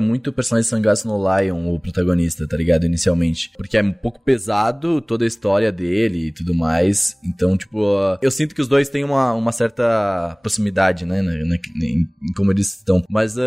muito o personagem Sangatsu no Lion, o protagonista, tá ligado? Inicialmente. Porque é um pouco pesado toda a história dele e tudo mais. Então, tipo, uh, eu sinto que os dois têm uma, uma certa proximidade, né? na- na- em, em como eles estão. Mas uh,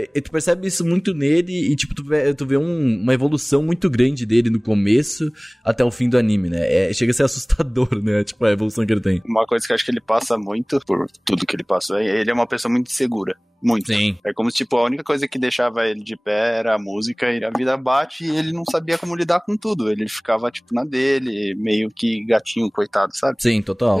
e- tu percebe isso muito nele e, tipo, tu vê, tu vê um- uma evolução muito grande dele no começo até o fim do anime, né? É, chega a ser assustador, né? Tipo, a evolução que ele tem. Uma coisa que eu acho que ele passa muito, por tudo que ele passou, é ele é uma pessoa muito segura. Muito. Sim. É como se, tipo, a única coisa que deixava ele de pé era a música e a vida bate e ele não sabia como lidar com tudo. Ele ficava, tipo, na dele, meio que gatinho, coitado, sabe? Sim, total.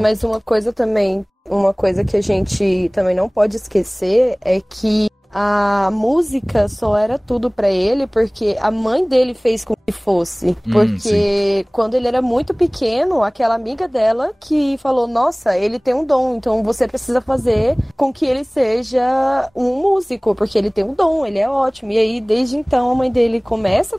Mas uma coisa também, uma coisa que a gente também não pode esquecer é que a música só era tudo pra ele porque a mãe dele fez com que fosse. Hum, Porque quando ele era muito pequeno, aquela amiga dela que falou: Nossa, ele tem um dom, então você precisa fazer com que ele seja um músico, porque ele tem um dom, ele é ótimo. E aí, desde então, a mãe dele começa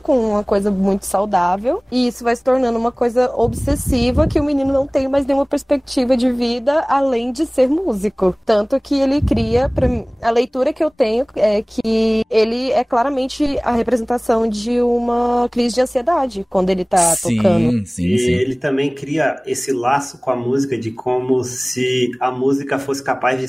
com uma coisa muito saudável e isso vai se tornando uma coisa obsessiva que o menino não tem mais nenhuma perspectiva de vida além de ser músico. Tanto que ele cria, pra a leitura que eu tenho é que ele é claramente a representação de uma crise de ansiedade quando ele tá tocando. Sim, sim, E sim. ele também cria esse laço com a música de como se a música fosse capaz de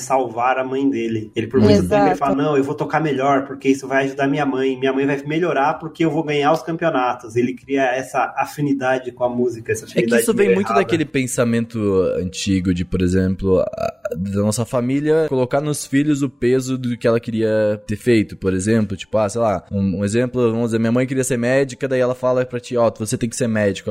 salvar a mãe dele. Ele por muito Exato. tempo ele fala: "Não, eu vou tocar melhor porque isso vai ajudar minha mãe. Minha mãe vai melhorar porque eu vou ganhar os campeonatos". Ele cria essa afinidade com a música, essa É afinidade que isso vem muito errada. daquele pensamento antigo de, por exemplo, a- da nossa família colocar nos filhos o peso do que ela queria ter feito, por exemplo. Tipo, ah, sei lá, um, um exemplo, vamos dizer, minha mãe queria ser médica, daí ela fala pra ti, ó, você tem que ser médico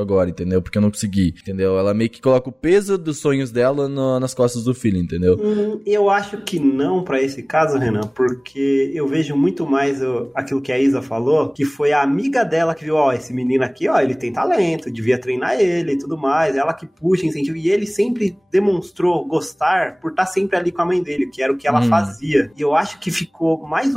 agora, entendeu? Porque eu não consegui, entendeu? Ela meio que coloca o peso dos sonhos dela no- nas costas do filho, entendeu? Hum, eu acho que não pra esse caso, Renan, porque eu vejo muito mais aquilo que a Isa falou, que foi a amiga dela que viu, ó, esse menino aqui, ó, ele tem talento, devia treinar ele e tudo mais, ela que puxa, incentiva, e ele sempre demonstrou gostar por estar sempre ali com a mãe dele, que era o que ela Hum. fazia. E eu acho que ficou mais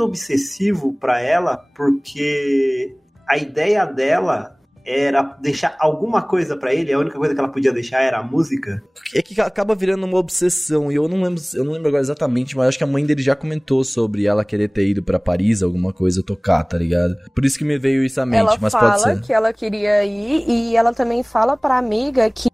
obsessivo pra ela, porque a ideia dela era deixar alguma coisa pra ele, a única coisa que ela podia deixar era a música. É que acaba virando uma obsessão. E eu não lembro, eu não lembro agora exatamente, mas acho que a mãe dele já comentou sobre ela querer ter ido pra Paris, alguma coisa, tocar, tá ligado? Por isso que me veio isso à mente, Ela mas pode fala ser. que ela queria ir e ela também fala pra amiga que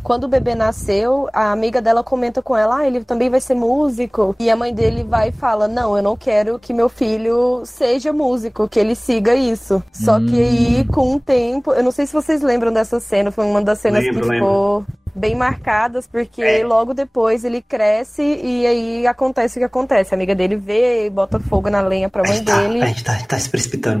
quando o bebê nasceu, a amiga dela comenta com ela, ah, ele também vai ser músico. E a mãe dele vai e fala, não, eu não quero que meu filho seja músico, que ele siga isso. Só Hum. que aí, com o tempo, eu não sei se vocês lembram dessa cena, foi uma das cenas Lembro, que ficou bem marcadas, porque É. logo depois ele cresce e aí acontece o que acontece. A amiga dele vê e bota fogo na lenha pra A mãe gente, tá, dele. a, gente tá, a gente tá se precipitando,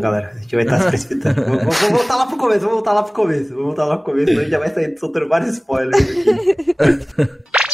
galera. A gente vai estar se precipitando. vamos, vamos- vamos voltar lá pro começo, vamos voltar lá pro começo. Vamos voltar lá pro começo, a gente já vai sair soltando vários spoilers aqui.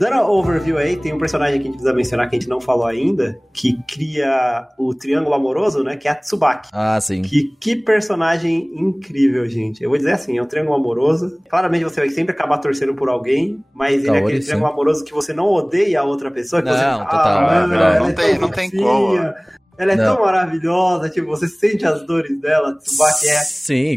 Dando a overview aí, tem um personagem que a gente precisa mencionar que a gente não falou ainda, que cria o triângulo amoroso, né? Que é a Tsubaki. Ah, sim. Que, que personagem incrível, gente. Eu vou dizer assim, é um triângulo amoroso. Claramente você vai sempre acabar torcendo por alguém, mas ele é aquele sim. triângulo amoroso que você não odeia a outra pessoa, que Não, você total, ah, é verdade. ela Não é tem- tão não tem como. Ela é Não. tão maravilhosa, tipo, você sente as dores dela, Tsubaki é... Sim,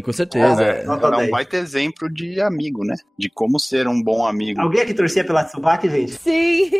com certeza. É, nota Ela é 10. um baita exemplo de amigo, né? De como ser um bom amigo. Alguém aqui torcia pela Tsubaki, gente? Sim!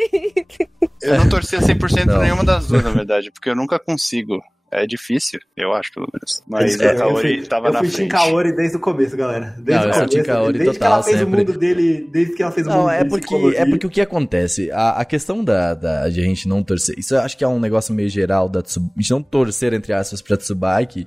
Eu não torcia 100% Não. nenhuma das duas, na verdade, porque eu nunca consigo. É difícil, eu acho, pelo menos. Mas É, a Kaori fui, tava eu na fui frente. Team Kaori desde o começo, galera. Desde Não, o eu começo. Kaori desde que total, ela fez sempre. o mundo dele, desde que ela fez o mundo Não, é dele de porque, psicologia. é porque o que acontece? A, a questão da, da, de a gente não torcer, isso eu acho que é um negócio meio geral da Tsu- a gente não torcer, entre aspas, pra Tsubaki,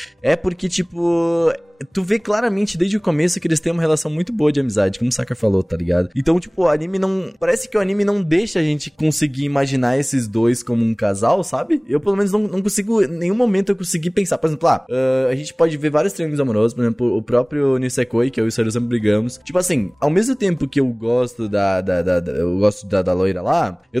é porque, tipo, tu vê claramente desde o começo que eles têm uma relação muito boa de amizade, como o Saka falou, tá ligado? Então, tipo, o anime não. Parece que o anime não deixa a gente conseguir imaginar esses dois como um casal, sabe? Eu, pelo menos, não, não consigo. Em nenhum momento eu consegui pensar. Por exemplo, ah, ah, a gente pode ver vários triângulos amorosos, por exemplo, o próprio Nisekoi, que eu e o Saru sempre brigamos. Tipo assim, ao mesmo tempo que eu gosto da. da, da- da- eu gosto da, da loira lá, eu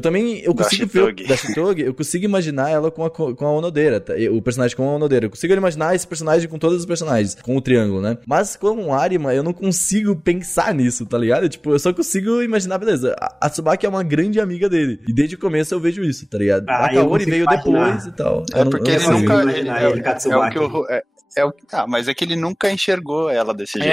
também. Eu consigo ver. Da Shitogi, eu consigo imaginar ela com a, com a Onodeira, tá? o personagem com a Onodeira. Eu consigo imaginar esse personagem com todos os personagens, com o triângulo, né? Mas com o Arima, eu não consigo pensar nisso, tá ligado? Tipo, eu só consigo imaginar, beleza, a, a Tsubaki é uma grande amiga dele. E desde o começo eu vejo isso, tá ligado? Ah, a Kaori veio imaginar. depois e tal. É Eu porque ele não nunca. imaginar é, ele com a é o que eu. É, é o, ah, mas é que ele nunca enxergou ela desse jeito.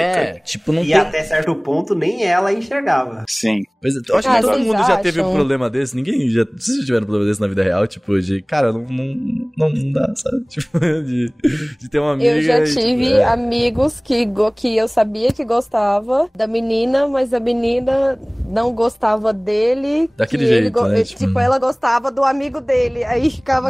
É, tipo, não E tem... até certo ponto, nem ela enxergava. Sim. Pois é, eu acho Ah, que todo vocês mundo já teve um acham? problema desse. Ninguém já. Vocês já tiveram um problema desse na vida real? Tipo, de. Cara, não, não, não, não dá, sabe? Tipo, de, de ter uma amiga. Eu já e, tipo, tive é. amigos que, go- que eu sabia que gostava da menina, mas a menina não gostava dele. Daquele que ele jeito, go- né? Tipo, Tipo, ela gostava do amigo dele. Aí ficava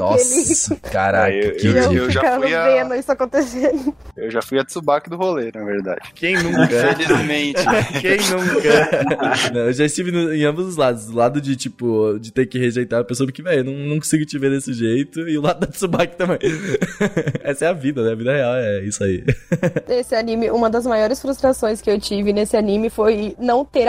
Nossa, caraca, Ah, eu- que aquele. E eu, eu já fui a- vendo isso acontecendo. Eu já fui a Tsubaki do rolê, na verdade. Quem nunca? Infelizmente. Quem nunca? Não, eu já estive no- em ambos os lados. Do lado de, tipo, de ter que rejeitar a pessoa, porque, velho, não, não consigo te ver desse jeito. E o lado da Tsubaki também. Essa é a vida, né? A vida real é isso aí. Esse anime, uma das maiores frustrações que eu tive nesse anime foi não ter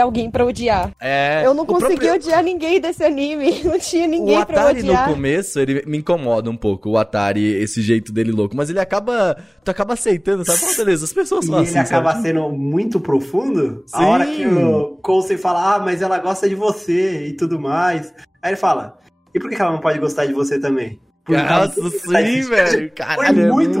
alguém pra odiar. É. Eu não o consegui próprio- odiar ninguém desse anime. Não tinha ninguém O pra Atari no odiar. começo, ele me incomoda um pouco, o Atari, esse jeito dele louco. Mas ele acaba. Tu acaba aceitando, sabe? Fala, beleza, as pessoas E são ele assim. acaba sabe? sendo muito profundo. Sim. A hora que o Coulson fala, ah, mas ela gosta de você e tudo mais. Aí ele fala, e por que ela não pode gostar de você também? Por causa Nossa, do que você tá sim, velho. Foi Caralho, é muito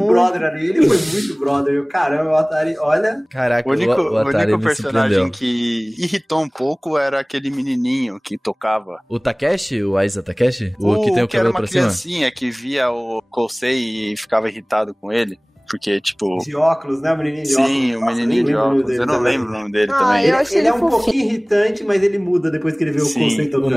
brother ali, ele foi muito brother. E o caramba, o Atari, olha, Caraca, O único, o, o o Atari único personagem que irritou um pouco era aquele menininho que tocava. O Takeshi, o Aiza Takeshi? O, que tem o que era cabelo uma pra cima? criancinha que via o Kosei e ficava irritado com ele. Porque, tipo. de óculos, né? O menininho de óculos. Sim, o menininho de o óculos. dele Eu não também. lembro o nome dele Ah, também. eu Ele, achei ele é ele um fofinho. pouquinho irritante, mas ele muda depois que ele vê o Sim. Coulson O tocando.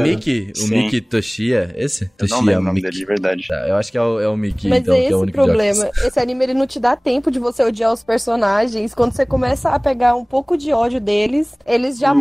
Miki, o Sim. Miki Toshia, esse? Eu Toshia não lembro o nome Miki. dele de verdade. Tá, eu acho que é o, é o Miki, Mas então, é que é esse o o único problema. Esse anime ele não te dá tempo de você odiar os personagens. Quando você começa a pegar um pouco de ódio deles, eles já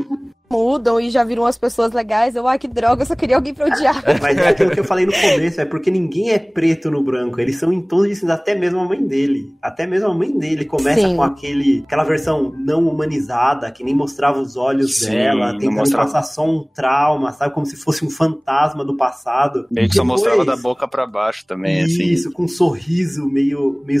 mudam e já viram as pessoas legais. Eu, ah, que droga, eu só queria alguém pra odiar. Mas é aquilo que eu falei no começo, é porque ninguém é preto no branco. Eles são em tons de cinza, até mesmo a mãe dele. Até mesmo a mãe dele começa Sim. com aquele, aquela versão não humanizada, que nem mostrava os olhos Sim, dela, tentando mostrava. passar só um trauma, sabe? Como se fosse um fantasma do passado. Meio que só mostrava da boca pra baixo também, assim. Isso, com um sorriso meio, meio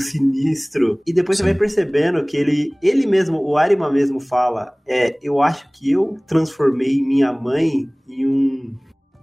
sinistro. E depois Sim. você vai percebendo que ele, ele mesmo, o Arima mesmo fala, é, eu acho que eu transformei minha mãe em um,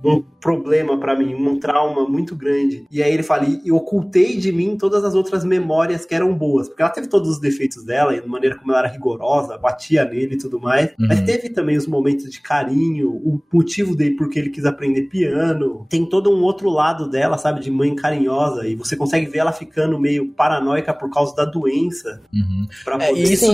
um problema pra mim, um trauma muito grande. E aí ele fala, e e ocultei de mim todas as outras memórias que eram boas, porque ela teve todos os defeitos dela, e a maneira como ela era rigorosa, batia nele e tudo mais, Uhum. mas teve também os momentos de carinho, o motivo dele porque ele quis aprender piano, tem todo um outro lado dela, sabe, de mãe carinhosa, e você consegue ver ela ficando meio paranoica por causa da doença, Uhum. pra É, poder isso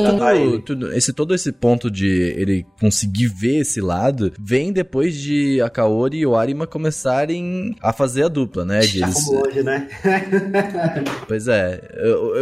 tudo, tudo- esse, todo esse ponto de ele conseguir ver esse lado, vem depois de a Kaori e o Arima começarem a fazer a dupla, né? De Já eles- fomos longe, né? Pois é,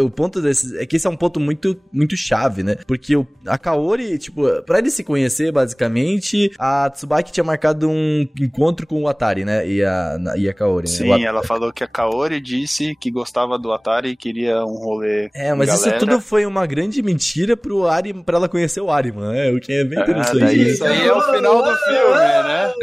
o, o ponto desse é que esse é um ponto muito, muito chave, né? Porque o, a Kaori, tipo, pra ele se conhecer, basicamente, a Tsubaki tinha marcado um encontro com o Atari, né? E a, na- e a Kaori, né? Sim, O At- ela falou que a Kaori disse que gostava do Atari e queria um rolê. É, mas com isso galera. tudo foi uma grande mentira pro Arima, pra ela conhecer o Arima, né? O que é bem Ah, interessante. daí isso aí é o final do filme, né?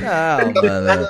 Não, mano.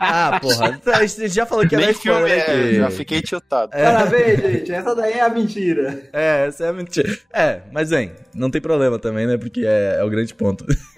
Ah, porra. A gente já falou que Nem era filme spoiler é, aqui. já fiquei tiltado. Parabéns, gente. Essa daí é a mentira. É, essa é a mentira. É, mas bem, não tem problema também, né? Porque é, é o grande ponto.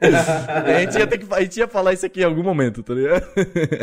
a, gente ia ter que, a gente ia falar isso aqui em algum momento, tá ligado?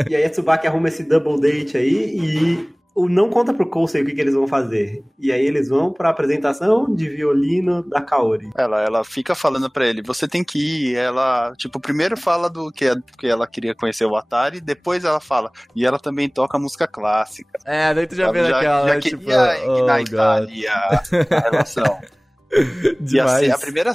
E aí a Tsubaki arruma esse double date aí e o não conta pro Kousei o que, que eles vão fazer. E aí eles vão pra apresentação de violino da Kaori. Ela, ela fica falando pra ele, você tem que ir. Ela, tipo, primeiro fala do que, que ela queria conhecer o Atari, depois ela fala. E ela também toca música clássica. É, daí tu já sabe? vê naquela, já né, queria tipo, ignitar oh, a, a relação. E a, demais. a primeira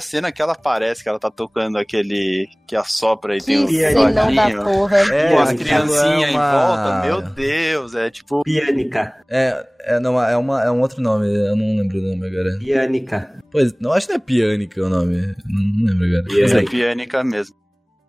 cena que ela aparece, que ela tá tocando aquele que assopra e tem Que o aí, senão da porra. É, Com as aquilo criancinhas é em uma- volta, meu Deus, é tipo. Pianica. É, é, não, é, uma, é um outro nome, eu não lembro o nome agora. Pianica. Pois, não, acho que não é Pianica o nome, não, não lembro agora. Mas É aí, piânica mesmo.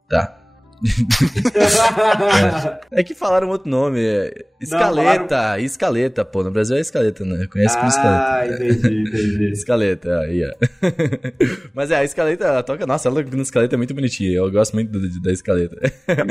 tá. É que falaram outro nome, é Escaleta, Escaleta, pô, no Brasil é Escaleta, né? Conhece como Escaleta. ah, entendi, entendi. Escaleta, aí, ó. Mas é, a escaleta, ela toca. Nossa, ela na escaleta é muito bonitinha. Eu gosto muito do- da escaleta.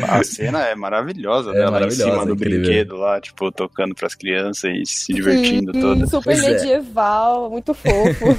A cena é maravilhosa É dela maravilhosa, em cima do incrível. brinquedo lá, tipo, tocando pras crianças e se divertindo Sim, toda. Super Pois é. medieval, muito fofo.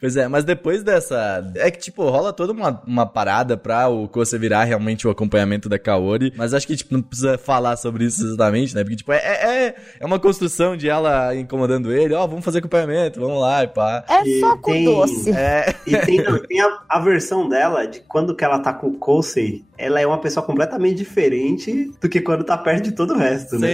Pois é, mas depois dessa. É que, tipo, rola toda uma, uma parada pra o Kose virar realmente o acompanhamento da Kaori. Mas acho que, tipo, não precisa falar sobre isso exatamente, né? Porque, tipo, é, é, é uma construção de ela incomodando ele. Ó, vamos fazer acompanhamento, vamos lá e pá. É E só com tem- doce. É. E tem, não, tem a, a versão dela de quando que ela tá com o Kousei, ela é uma pessoa completamente diferente do que quando tá perto de todo o resto, né?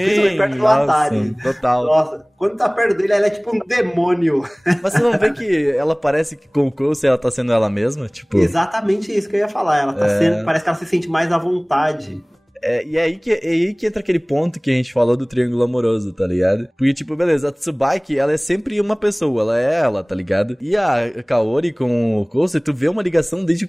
Principalmente perto do nossa, Atari. Total. Nossa, quando tá perto dele, ela é tipo um demônio. Mas você não vê que ela parece que com o Kose ela tá sendo ela mesma? Tipo. Exatamente isso que eu ia falar. Ela tá É. sendo. Parece que ela se sente mais à vontade. É, e é aí, que, é aí que entra aquele ponto que a gente falou do triângulo amoroso, tá ligado? Porque, tipo, beleza, a Tsubaki, ela é sempre uma pessoa, ela é ela, tá ligado? E a Kaori com o Kousei, tu vê uma ligação desde o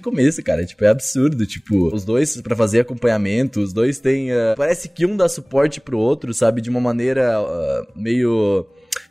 começo, cara. Tipo, é absurdo. Tipo, os dois para fazer acompanhamento, os dois têm. Uh, parece que um dá suporte pro outro, sabe? De uma maneira uh, meio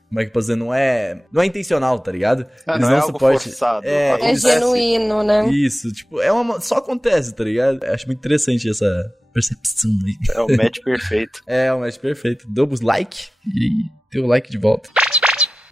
como é que eu posso dizer? Não é, não é intencional, tá ligado? Ah, Eles não é suporte. Forçado, é, é genuíno, né? Isso, tipo, é uma, só acontece, tá ligado? Eu acho muito interessante essa percepção aí. É o match perfeito. é, o match perfeito. Damos like e deu like de volta.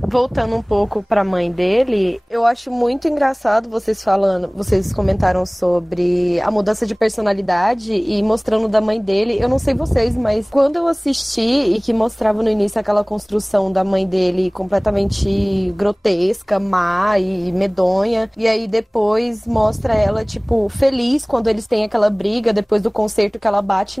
Voltando um pouco para a mãe dele, eu acho muito engraçado vocês falando, vocês comentaram sobre a mudança de personalidade e mostrando da mãe dele. Eu não sei vocês, mas quando eu assisti e que mostrava no início aquela construção da mãe dele completamente grotesca, má e medonha, e aí depois mostra ela tipo feliz quando eles têm aquela briga depois do concerto que ela bate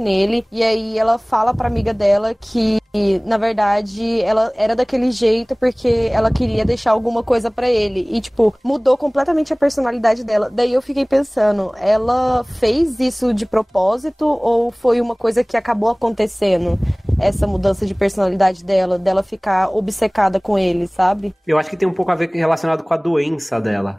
nele, e aí ela fala para amiga dela que na verdade ela era daquele jeito porque porque ela queria deixar alguma coisa para ele. E, tipo, mudou completamente a personalidade dela. Daí eu fiquei pensando, ela fez isso de propósito ou foi uma coisa que acabou acontecendo? Essa mudança de personalidade dela, dela ficar obcecada com ele, sabe? Eu acho que tem um pouco a ver relacionado com a doença dela.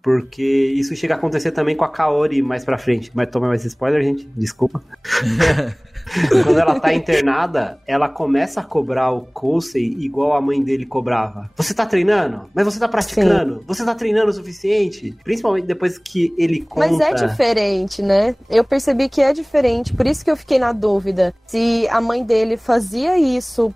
Porque isso chega a acontecer também com a Kaori mais pra frente. Mas toma mais spoiler, gente. Desculpa. Quando ela tá internada, ela começa a cobrar o Kousei igual a mãe dele cobrava. Você tá treinando? Mas você tá praticando? Sim. Você tá treinando o suficiente? Principalmente depois que ele conta... Mas é diferente, né? Eu percebi que é diferente, por isso que eu fiquei na dúvida. Se a mãe dele fazia isso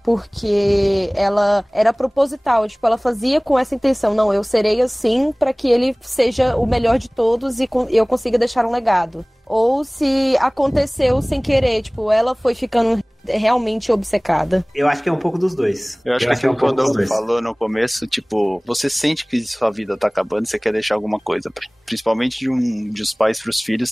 porque ela era proposital, tipo, ela fazia com essa intenção, não, eu serei assim para que ele seja o melhor de todos e eu consiga deixar um legado ou se aconteceu sem querer, tipo, ela foi ficando realmente obcecada. Eu acho que é um pouco dos dois. Eu acho, eu que, acho que é um quando eu falou no começo, tipo, você sente que sua vida tá acabando, você quer deixar alguma coisa. Principalmente de um de os pais pros filhos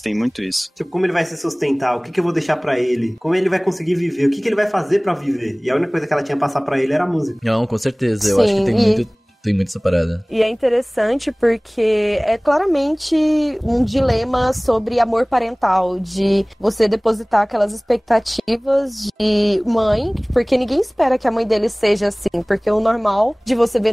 tem muito isso. Tipo, como ele vai se sustentar? O que, que eu vou deixar para ele? Como ele vai conseguir viver? O que, que ele vai fazer para viver? E a única coisa que ela tinha a passar para ele era a música. Não, com certeza. Eu acho que tem e... muito tem muito essa parada. E é interessante porque é claramente um dilema sobre amor parental, de você depositar aquelas expectativas de mãe, porque ninguém espera que a mãe dele seja assim, porque o normal de você ver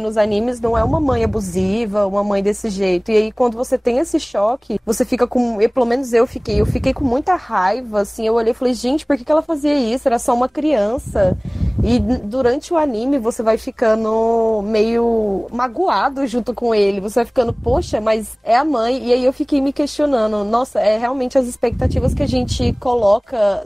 nos animes não é uma mãe abusiva, uma mãe desse jeito. E aí quando você tem esse choque, você fica com, pelo menos eu fiquei, eu fiquei com muita raiva, assim, eu olhei e falei, gente, por que, que ela fazia isso? Era só uma criança. E durante o anime você vai ficando meio magoado junto com ele. Você vai ficando, poxa, mas é a mãe. E aí eu fiquei me questionando, nossa, é realmente as expectativas que a gente coloca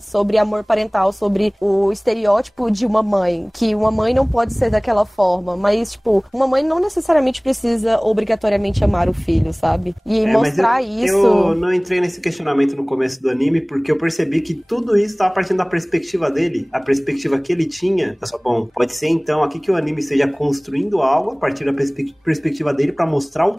sobre amor parental, sobre o estereótipo de uma mãe. Que uma mãe não pode ser daquela forma. Mas, tipo, uma mãe não necessariamente precisa obrigatoriamente amar o filho, sabe? E é, mostrar eu, isso. Eu não entrei nesse questionamento no começo do anime, porque eu percebi que tudo isso estava partindo da perspectiva dele, a perspectiva que ele tinha tinha. Só, bom, pode ser então aqui que o anime esteja construindo algo a partir da perspe perspectiva dele para mostrar o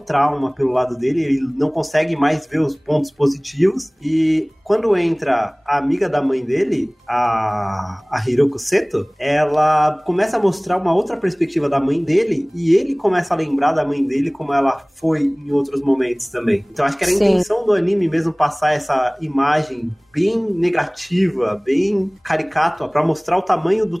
trauma pelo lado dele. Ele não consegue mais ver os pontos positivos. E quando entra a amiga da mãe dele, a, a Hiroko Seto, ela começa a mostrar uma outra perspectiva da mãe dele e ele começa a lembrar da mãe dele como ela foi em outros momentos também. Então acho que era a Sim. intenção do anime mesmo passar essa imagem bem negativa, bem caricato, para mostrar o tamanho do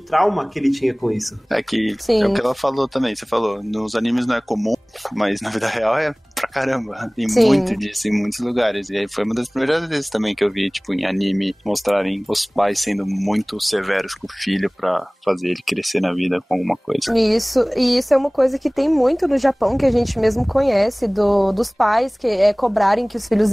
trauma que ele tinha com isso. É que Sim. é o que ela falou também. Você falou, nos animes não é comum, mas na vida real é pra caramba. Tem Sim. muito disso em muitos lugares. E aí foi uma das primeiras vezes também que eu vi, tipo, em anime, mostrarem os pais sendo muito severos com o filho pra fazer ele crescer na vida com alguma coisa. Isso, e isso é uma coisa que tem muito no Japão, que a gente mesmo conhece, do, dos pais que é cobrarem que os filhos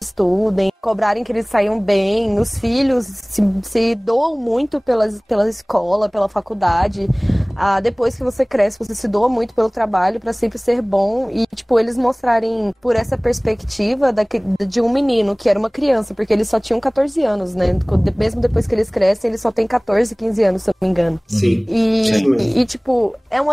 estudem, cobrarem que eles saiam bem, os filhos se, se doam muito pela, pela escola, pela faculdade. Ah, depois que você cresce, você se doa muito pelo trabalho para sempre ser bom e, tipo, eles mostrarem por essa perspectiva da, de um menino que era uma criança, porque eles só tinham 14 anos, né? Mesmo depois que eles crescem, eles só têm 14, 15 anos, se eu não me engano. Sim. E, Sim. e, e, tipo, é uma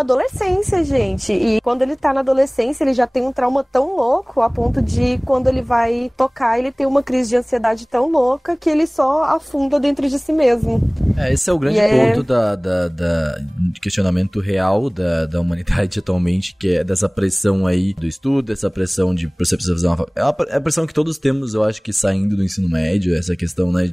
adolescência, gente. E quando ele tá na adolescência, ele já tem um trauma tão louco a ponto de quando ele vai tocar, ele tem uma crise de ansiedade tão louca que ele só afunda dentro de si mesmo. É, esse é o grande E é- ponto da, da, da- de questionamento real da, da humanidade atualmente, que é dessa pressão aí do estudo, essa pressão de você precisa fazer uma. É a, é a pressão que todos temos, eu acho que saindo do ensino médio, essa questão, né? De,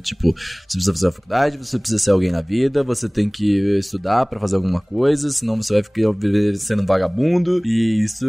tipo, você precisa fazer a faculdade, você precisa ser alguém na vida, você tem que estudar pra fazer alguma coisa, senão você vai ficar viver sendo um vagabundo. E isso.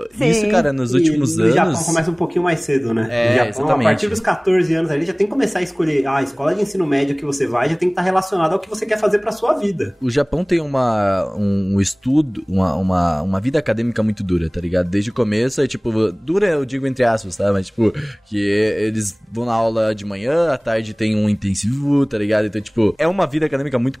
Sim. Isso, cara, nos últimos e no Japão anos. começa um pouquinho mais cedo, né? É, no Japão, exatamente. a partir dos 14 anos ali, já tem que começar a escolher ah, a escola de ensino médio que você vai, já tem que estar relacionado ao que você quer fazer pra sua vida. O Japão tem uma, um, estudo, uma, uma, uma vida acadêmica muito dura, tá ligado? Desde o começo, é tipo, dura eu digo entre aspas, tá? Mas tipo, que eles vão na aula de manhã, à tarde tem um intensivo, tá ligado? Então, tipo, é uma vida acadêmica muito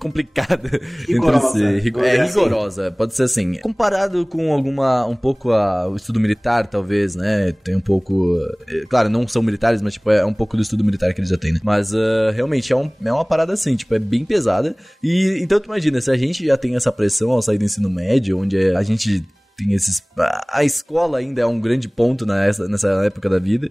complicada. Rigorosa, entre si. É dizer assim. rigorosa, pode ser assim. Comparado com alguma, um pouco a, o estudo militar, talvez, né? Tem um pouco. é, Claro, não são militares, mas tipo, é um pouco do estudo militar que eles já têm, né? Mas ah, realmente é, um, é uma parada assim, tipo, é bem pesada. E então tu imagina, se a gente já tem essa pressão ao sair do ensino médio, onde é- a gente tem esses. A escola ainda é um grande ponto nessa, nessa época da vida.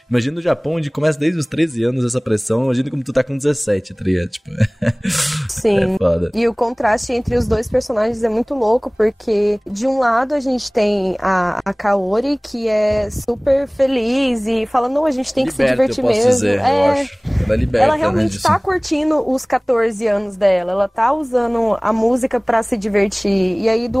Imagina no Japão, onde começa desde os 13 anos essa pressão. Imagina como tu tá com 17, tá ligado? Tipo, Sim. é foda. E o contraste entre os dois personagens é muito louco, porque de um lado a gente tem a, a Kaori, que é super feliz e fala, não, a gente tem que Liberta, se divertir eu posso mesmo. dizer, eu é, acho. Ela liberta, ela né, realmente disso. tá curtindo os 14 anos dela. Ela tá usando a música pra se divertir. E aí, do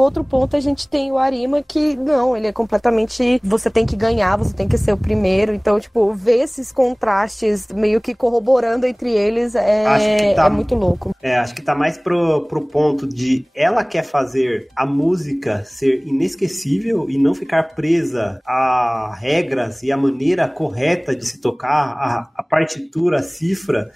outro ponto, a gente tem o Arima que, não, ele é completamente. Você tem que ganhar, você tem que ser o primeiro. Então, tipo, ver esses contrastes meio que corroborando entre eles é, tá- é muito louco. É, acho que tá mais pro, pro ponto de ela quer fazer a música ser inesquecível e não ficar presa a regras e a maneira correta de se tocar, a, a partitura, a cifra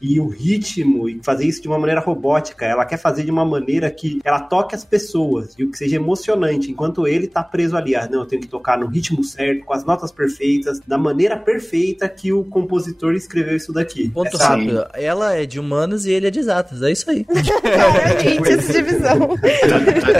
e o ritmo, e fazer isso de uma maneira robótica. Ela quer fazer de uma maneira que ela toque as pessoas e o que seja emocionante, enquanto ele tá preso ali. Ah, não, eu tenho que tocar no ritmo certo, com as notas perfeitas, da maneira perfeita que o compositor escreveu isso daqui. Ponto Essa- rápido. Ela é de humanas e ele é de exatas. É isso aí. Claramente, essa divisão.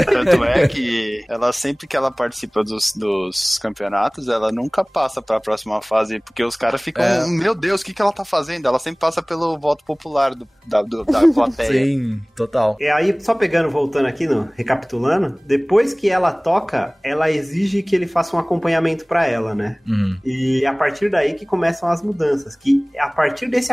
Tanto, é que ela sempre que ela participa dos, dos campeonatos, ela nunca passa pra próxima fase, porque os caras ficam, É. meu Deus, o que, que ela tá fazendo? Ela sempre passa pelo voto popular do, da, do- da plateia. Sim, total. E aí, só pegando, voltando aqui, no, recapitulando, depois que ela toca, ela exige que ele faça um acompanhamento pra ela, né? Uhum. E é a partir daí que começam as mudanças, que a partir desse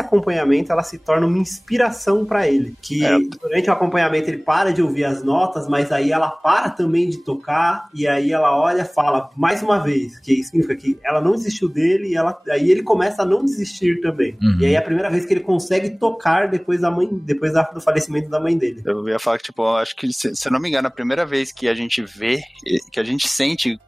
acompanhamento ela se torna uma inspiração pra ele, que É. durante o acompanhamento ele para de ouvir as notas, mas aí ela para também de tocar e aí ela olha, fala mais uma vez, que significa que ela não desistiu dele e ela aí ele começa a não desistir também. Uhum. E aí é a primeira vez que ele consegue tocar depois da mãe, depois da- do falecimento da mãe dele. Eu ia falar que, tipo, eu acho que, se, se eu não me engano, a primeira vez que a gente vê, eh, que a gente sente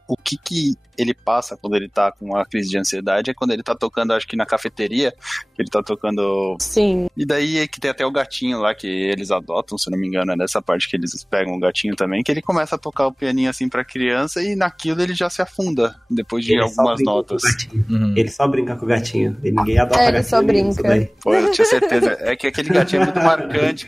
o que que ele passa quando ele tá com uma crise de ansiedade é quando ele tá tocando, acho que na cafeteria, que ele tá tocando. Sim. E daí é que tem até o gatinho lá que eles adotam, se eu não me engano, é nessa parte que eles pegam o gatinho também, que ele começa a tocar o pianinho assim pra criança e naquilo ele já se afunda, depois de Ele só algumas brinca notas. Com o gatinho. Uhum. Ele só brinca com o gatinho. E ninguém adota É, ele gatinho só nenhum, isso brinca. Pô, eu tinha certeza. É que aquele gatinho é muito marcante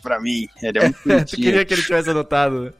pra mim. Ele é muito bonitinho. queria que ele tivesse anotado.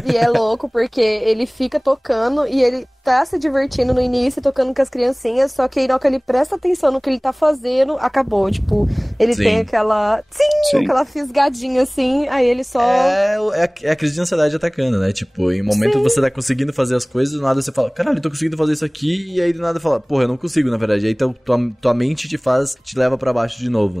E é louco porque ele fica tocando e ele tá se divertindo no início, tocando com as criancinhas, só que aí na hora que ele presta atenção no que ele tá fazendo, acabou. Tipo, ele Sim. tem aquela. Sim, Sim. aquela fisgadinha assim, aí ele só. É, é, a- é a crise de ansiedade atacando, né? Tipo, em um momento você tá conseguindo fazer as coisas, do nada você fala, caralho, eu tô conseguindo fazer isso aqui, e aí do nada fala, porra, eu não consigo, na verdade. Aí então, tua, tua mente te faz, te leva pra baixo de novo,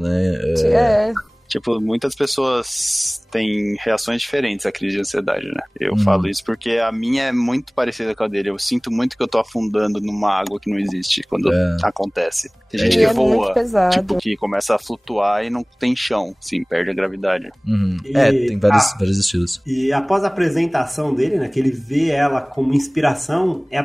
né? É, É, Tipo, muitas pessoas têm reações diferentes à crise de ansiedade, né? Eu Uhum. falo isso porque a minha é muito parecida com a dele. Eu sinto muito que eu tô afundando numa água que não existe quando É. acontece. Tem gente e que é voa, tipo, que começa a flutuar e não tem chão, sim, perde a gravidade. uhum. E- É, tem vários, ah. vários estilos. E após a apresentação dele, né, que ele vê ela como inspiração, é a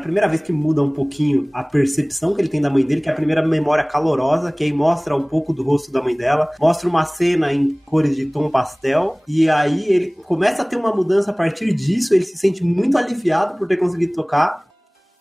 primeira vez que muda um pouquinho a percepção que ele tem da mãe dele, que é a primeira memória calorosa, que aí mostra um pouco do rosto da mãe dela, mostra uma cena em cores de tom pastel, e aí ele começa a ter uma mudança a partir disso, ele se sente muito aliviado por ter conseguido tocar,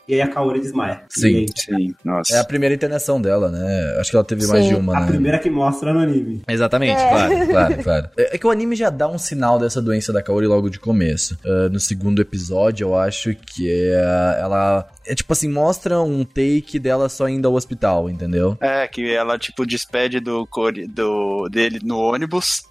e aí a Kaori desmaia. Sim. Aí, Sim, nossa. É a primeira internação dela, né? Acho que ela teve mais Sim. de uma, a né? primeira que mostra no anime. Exatamente, É. claro, claro, claro. É é que o anime já dá um sinal dessa doença da Kaori logo de começo. Ah, no segundo episódio, eu acho que é, ela. É tipo assim, mostra um take dela só indo ao hospital, entendeu? É, que ela, tipo, despede do, do dele no ônibus.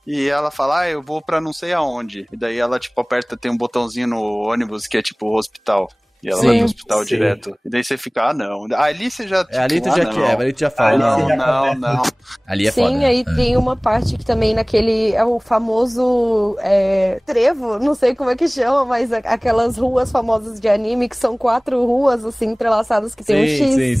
E ela fala, ah, eu vou pra não sei aonde. E daí ela, tipo, aperta, tem um botãozinho no ônibus que é tipo hospital. E ela Sim. vai pro hospital Sim. direto. E daí você fica, ah, não. Ali você já. É, ali tipo, tu ah, já não. quer, ali tu já Ah, fala. Ali não, já não, começa. não. Ali é Sim, foda. aí É. tem uma parte que também naquele. É o famoso é, trevo, não sei como é que chama, mas aquelas ruas famosas de anime, que são quatro ruas, assim, entrelaçadas, que tem um Sim, X.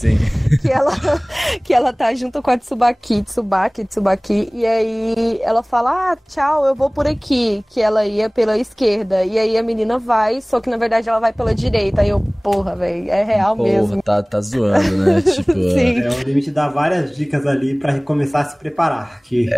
sim, sim. que ela que ela tá junto com a Tsubaki, Tsubaki, Tsubaki, e aí ela fala: "Ah, tchau, eu vou por aqui", que ela ia pela esquerda. E aí a menina vai, só que na verdade ela vai pela direita. Aí eu, porra, velho, é real Porra, mesmo. tá, tá zoando, né? tipo, Sim. É, o anime te dá várias dicas ali pra começar a se preparar. Que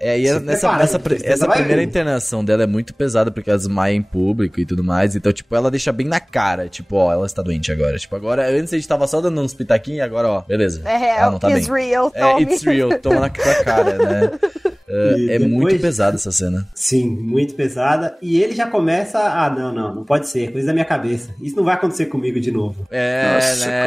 É, e Se nessa, prepara, você essa vai primeira ver. internação dela é muito pesada, porque ela desmaia em público e tudo mais. Então, tipo, ela deixa bem na cara, tipo, ó, ela está doente agora. Tipo, agora, antes a gente tava só dando uns pitaquinhos, agora, ó, beleza. É ela real, não tá it's bem. real, É, tome. it's real, toma na tua cara, né? É, E é muito pesada essa cena. Sim, muito pesada. E ele já começa. Ah, não, não, não pode ser, é coisa da minha cabeça. Isso não vai acontecer comigo de novo. É, Nossa, né?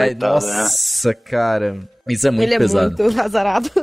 coitado, né? Nossa, cara. Isso é muito Ele é pesado. muito azarado.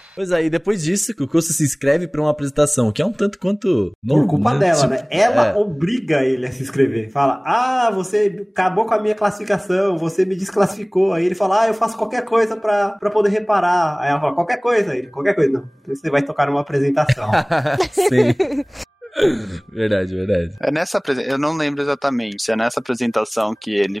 Pois aí, depois disso, que o Kusa se inscreve pra uma apresentação, que é um tanto quanto. Por culpa né? dela, Tipo, né? Ela é. obriga ele a se inscrever. Fala, ah, você acabou com a minha classificação, você me desclassificou. Aí ele fala, ah, eu faço qualquer coisa pra, pra poder reparar. Aí ela fala, qualquer coisa. Aí ele, qualquer coisa. Não, então você vai tocar numa apresentação. Sim. verdade, verdade. É nessa eu não lembro exatamente se é nessa apresentação que ele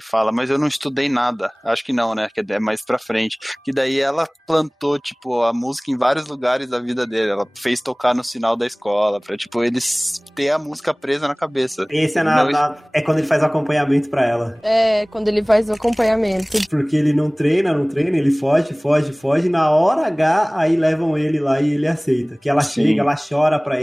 fala, mas eu não estudei nada. Acho que não, né? Que é mais pra frente. Que daí ela plantou, tipo, a música em vários lugares da vida dele. Ela fez tocar no sinal da escola, pra, tipo, eles ter a música presa na cabeça. Esse é, na- Não, na- é quando ele faz o acompanhamento pra ela. É, quando ele faz o acompanhamento. Porque ele não treina, não treina, ele foge, foge, foge. Na hora H, aí levam ele lá e ele aceita. Que ela Sim. chega, ela chora pra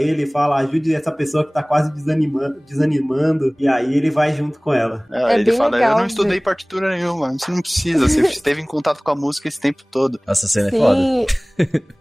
ele e fala: ajude essa pessoa que tá quase desanimando, desanimando. E aí ele vai junto com ela. É, É ele bem fala, legal eu não estudei partitura nenhuma, você não precisa, você esteve em contato com a música esse tempo todo. Essa cena é foda. Sim,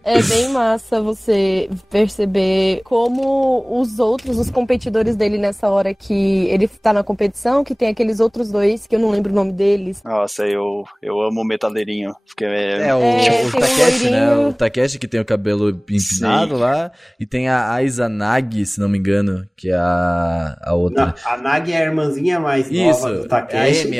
é bem massa você perceber como os outros, os competidores dele nessa hora que ele tá na competição, que tem aqueles outros dois, que eu não lembro o nome deles. Nossa, eu, eu amo o metaleirinho, porque é... É, o, É, o tem um Takeshi, né? O Takeshi que tem o cabelo empinado Sim. lá. E tem a Aiza Nagi, se não me engano, que é a, a outra. Não, a Nagi é a irmãzinha mais Isso, nova do é a Takeshi. Amy, e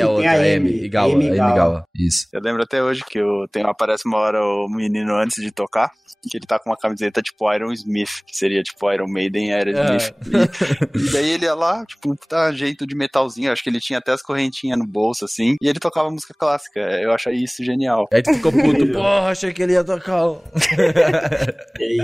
a outra, a a. Amy, Igawa, Amy Amy Igawa. Isso. Eu lembro até hoje que eu, tem, aparece uma hora o menino antes de tocar, que ele tá com uma camiseta tipo Iron Smith, que seria tipo Iron Maiden Aerosmith. E, e daí ele ia lá, tipo, tá jeito de metalzinho, acho que ele tinha até as correntinhas no bolso, assim, e ele tocava música clássica. Eu achei isso genial. Aí tu ficou puto, porra, achei que ele ia tocar. o- E,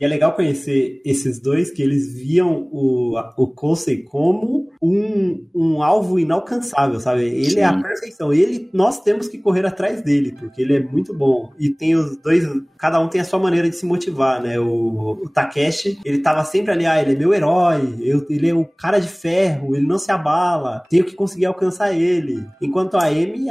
e é legal conhecer esses dois, que eles viam o, o Kosei como um, um alvo inalcançável, sabe? Ele é a Sim. perfeição. Ele, nós temos que correr atrás dele, porque ele é muito bom. E tem os dois, cada um tem a sua maneira de se motivar, né? O, o Takeshi, ele tava sempre ali, ah, ele é meu herói, eu, ele é o cara de ferro, ele não se abala, tenho que conseguir alcançar ele. Enquanto a Amy,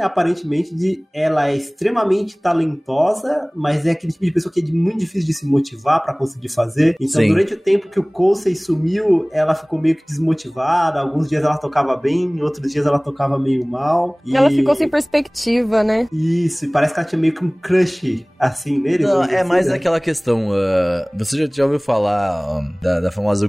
aparentemente, de, ela é extremamente talentosa, mas é aquele tipo de pessoa que é muito difícil de se motivar pra conseguir fazer. Então, Sim. durante o tempo que o Kosei sumiu, ela ficou meio que desmotivada. Alguns dias ela tocava bem, outros dias ela tocava meio mal. E Ela ficou sem perspectiva, né? Isso, e parece que ela tinha meio que um crush assim nele. Não, é assim, mais né? Aquela questão. ah, você já, já ouviu falar ah, da, da famosa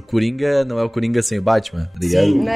Coringa não é o Coringa sem o Batman, tá ligado? Sim. Né,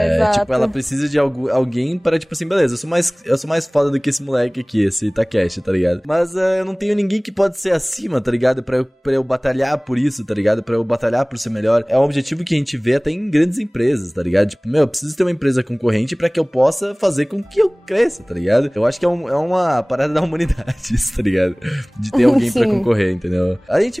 É, exato. tipo, ela precisa de algu- alguém para, tipo assim, beleza, eu sou mais, eu sou mais foda do que esse moleque aqui, esse Takeshi, tá ligado? Mas ah, eu não tenho ninguém que pode ser acima, tá ligado? Pra eu, pra eu batalhar por isso, tá ligado? Pra eu batalhar por ser melhor. É um objetivo que a gente vê até em grandes empresas, tá ligado? Tipo, meu, eu preciso ter uma empresa concorrente pra que eu possa fazer com que eu cresça, tá ligado? Eu acho que é, um- é uma parada da humanidade isso, tá ligado? De ter alguém pra Sim. concorrer, entendeu? A gente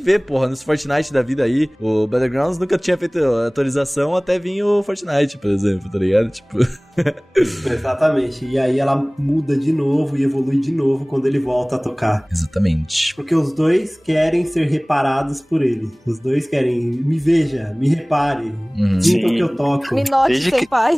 vê, porra, nos Fortnite da vida aí, o Battlegrounds nunca tinha feito atualização até vir o Fortnite, por exemplo, tá ligado? Tipo, Exatamente. E aí ela muda de novo e evolui de novo quando ele volta a tocar. exatamente. Porque os dois querem ser reparados por ele. Os dois querem, me veja, me repare, Uhum. sinta o que eu toco. Me note Desde Senpai.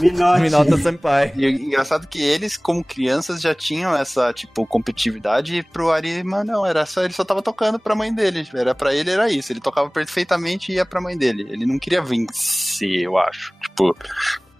Minote. Minota Senpai. E é engraçado que eles, como crianças, já tinham essa, tipo, competitividade e pro Arima, não, era só, ele só tava tocando pra mãe dele. Era pra ele, era isso. Ele tocava perfeitamente e ia pra mãe dele. Ele não queria vencer, eu acho. Tipo,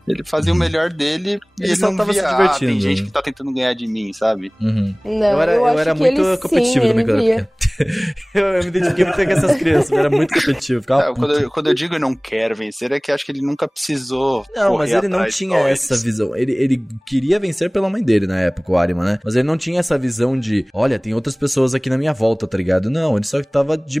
ele fazia o melhor dele e Ele ele, só não tava se via, ah, divertindo, tem gente né? que tá tentando ganhar de mim, sabe? Uhum. Não, eu era, eu acho era que muito ele, competitivo sim, quando eu eu, me identifiquei muito com essas crianças, era muito competitivo. Ficava É, quando, eu, quando eu digo eu não quero vencer, é que acho que ele nunca precisou. Não, mas ele não tinha essa eles. visão. Ele, ele queria vencer pela mãe dele na época, o Arima, né? Mas ele não tinha essa visão de, olha, tem outras pessoas aqui na minha volta, tá ligado? Não, ele só tava de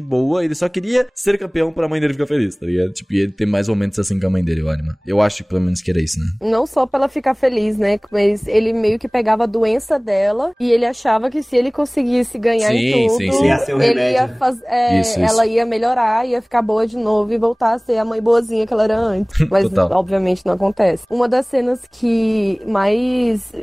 boa, ele só queria ser campeão pra mãe dele ficar feliz, tá ligado? Tipo, e ele tem mais momentos assim com a mãe dele, o Arima. Eu acho que pelo menos que era isso, né? Não só pra ela ficar feliz, né? Mas ele meio que pegava a doença dela e ele achava que se ele conseguisse ganhar Sim, em tudo, sim, sim. Ser o ele remédio. ia faz... é, Isso, isso. ela ia melhorar, ia ficar boa de novo e voltar a ser a mãe boazinha que ela era antes. Mas Total. obviamente não acontece. Uma das cenas que mais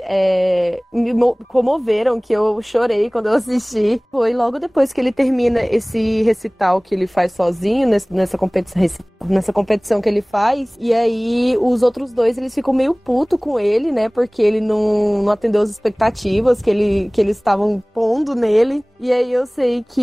é, me mo- comoveram, que eu chorei quando eu assisti, foi logo depois que ele termina esse recital que ele faz sozinho, nessa competição, nessa competição que ele faz. E aí os outros dois eles ficam meio puto com ele, né? Porque ele não, não atendeu as expectativas que, ele, que eles estavam pondo nele. E aí eu sei que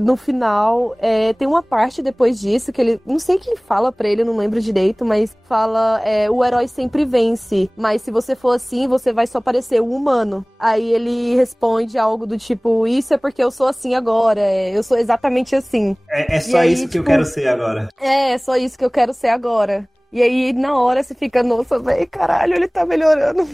no final é, tem uma parte depois disso que ele. Não sei quem fala pra ele, não lembro direito, mas fala: é, o herói sempre vence. Mas se você for assim, você vai só parecer um humano. Aí ele responde algo do tipo: Isso é porque eu sou assim agora. é, eu sou exatamente assim. É, é só aí, isso que eu tipo, quero ser agora. É, é só isso que eu quero ser agora. E aí, na hora, você fica, nossa, velho, caralho, ele tá melhorando.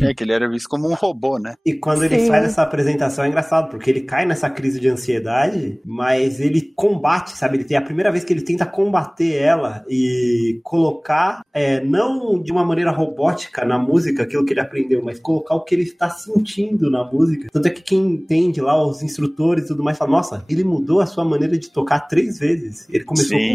É que ele era visto como um robô, né? E quando ele Sim. faz essa apresentação é engraçado, porque ele cai nessa crise de ansiedade, mas ele combate, sabe? Ele tem a primeira vez que ele tenta combater ela e colocar, é, não de uma maneira robótica na música, aquilo que ele aprendeu, mas colocar o que ele está sentindo na música. Tanto é que quem entende lá, os instrutores e tudo mais, fala, nossa, ele mudou a sua maneira de tocar três vezes. Ele começou Sim.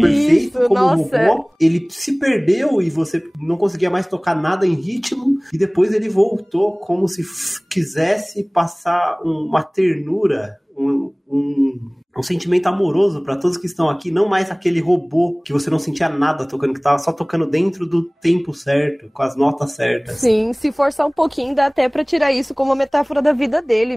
perfeito Isso, como nossa. robô, ele se perdeu e você não conseguia mais tocar nada em ritmo, e depois ele voltou como se quisesse passar um- uma ternura, um, um, um sentimento amoroso pra todos que estão aqui, não mais aquele robô que você não sentia nada tocando, que tava só tocando dentro do tempo certo, com as notas certas. Sim, se forçar um pouquinho, dá até pra tirar isso como uma metáfora da vida dele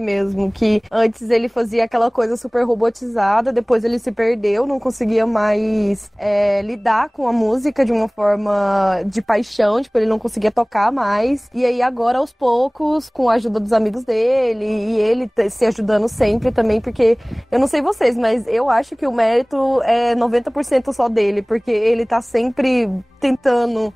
mesmo. Que antes ele fazia aquela coisa super robotizada, depois ele se perdeu, não conseguia mais é, lidar com a música de uma forma de paixão, tipo, ele não conseguia tocar mais. E aí agora, aos poucos, com a ajuda dos amigos dele e ele se ajudando sempre também, porque eu não sei vocês, mas eu acho que o mérito é 90% só dele, porque ele tá sempre tentando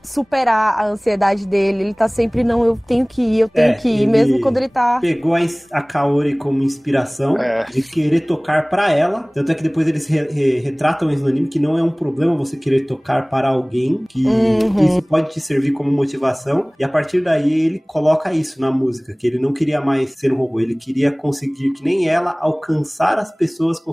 superar a ansiedade dele. Ele tá sempre, não, eu tenho que ir, eu tenho É, que ir, mesmo quando ele tá. Pegou a, a Kaori como inspiração É. de querer tocar pra ela. Tanto é que depois eles re- re- retratam isso no anime que não é um problema você querer tocar para alguém, que Uhum. isso pode te servir como motivação. E a partir daí ele coloca isso na música, que ele não queria mais ser um robô, ele queria conseguir, que nem ela, alcançar as pessoas com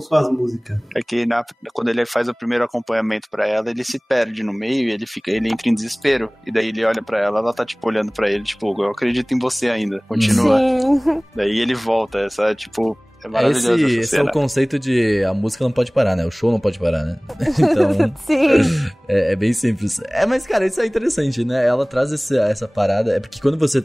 suas músicas. É que na- quando ele faz o primeiro acompanhamento pra ela, ele se perde no meio e ele fica, ele entra em desespero. E daí ele olha pra ela, ela tá tipo olhando pra ele, tipo, eu acredito em você ainda. Continua. Sim. Daí ele volta, essa é tipo, é maravilhoso esse, esse é o conceito de a música não pode parar, né? O show não pode parar, né? Então, Sim. é, é bem simples. É, mas, cara, isso é interessante, né? Ela traz essa, essa parada. É porque quando você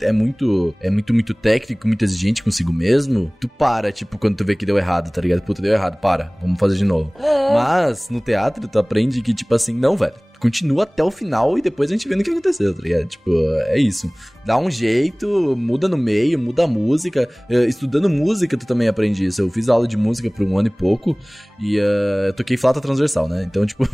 é muito, é muito, muito técnico, muito exigente consigo mesmo, tu para, tipo, quando tu vê que deu errado, tá ligado? Puta, deu errado, para, vamos fazer de novo. É. Mas no teatro tu aprende que, tipo assim, não, velho. Continua até o final e depois a gente vê no que aconteceu, tá ligado? Tipo, é isso. Dá um jeito, muda no meio, muda a música. Eh, Estudando música, tu também aprende isso. Eu fiz aula de música por um ano e pouco e eh, toquei flauta transversal, né? Então, tipo.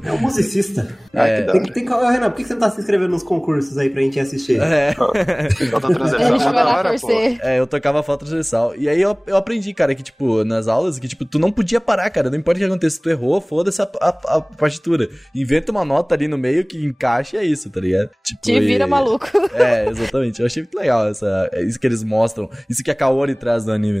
É um musicista. Ah, É. que da Tem, tem, que- Ô, Renan, por que você não tá se inscrevendo nos concursos aí pra gente assistir? É. Transversal, gente é da hora, pô. É, eu tocava flauta transversal. E aí eu, eu aprendi, cara, que, tipo, nas aulas, que, tipo, tu não podia parar, cara. Não importa o que aconteça, tu errou, foda-se a, a- a partitura. Inventa uma nota ali no meio que encaixa e é isso, tá ligado? Tipo, Te vira e- maluco. É, exatamente. Eu achei muito legal essa, é isso que eles mostram, isso que a Kaori traz no anime,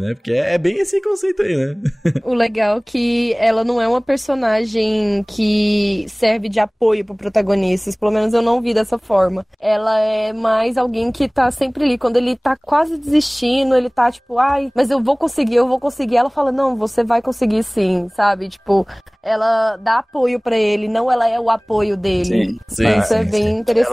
né? Porque é, é bem esse conceito aí, né? O legal é que ela não é uma personagem que serve de apoio pro protagonista. Pelo menos eu não vi dessa forma. Ela é mais alguém que tá sempre ali. Quando ele tá quase desistindo, ele tá tipo, ai, mas eu vou conseguir, eu vou conseguir. Ela fala, não, você vai conseguir sim, sabe? Tipo, ela dá apoio pra ele, não ela é o apoio dele. Dele. Sim. Sim, Isso é sim, bem sim. interessante.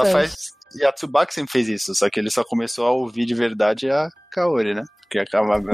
Ela faz. E a Tsubaki sempre fez isso, só que ele só começou a ouvir de verdade a Kaori, né? Porque a,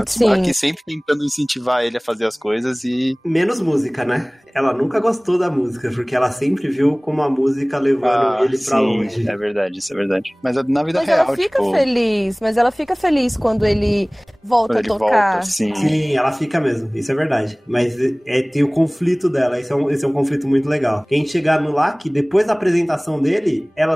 a Tsubaki Sim. sempre tentando incentivar ele a fazer as coisas e. Menos música, né? Ela nunca gostou da música, porque ela sempre viu como a música levando Ah, ele pra sim, longe. É verdade, isso é verdade. Mas na vida Mas real, ela fica tipo. feliz, mas ela fica feliz quando ele volta quando a ele tocar. volta, sim. Sim, ela fica mesmo, isso é verdade. Mas é, tem o conflito dela, esse é, um, esse é um conflito muito legal. Quem chegar no LAC, depois da apresentação dele, ela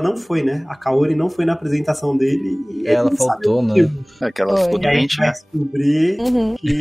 não foi, né? A Kaori não foi na apresentação dele e Ela faltou, né? motivo. É que ela Foi. ficou E aí a doente, gente vai né? descobrir Uhum. que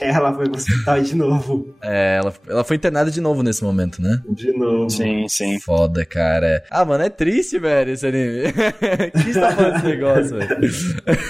ela foi pro hospital de novo. É, ela, ela foi internada de novo nesse momento, né? De novo. Sim, sim. Foda, cara. Ah, mano, é triste, velho, esse anime. Quem tá falando esse negócio, velho?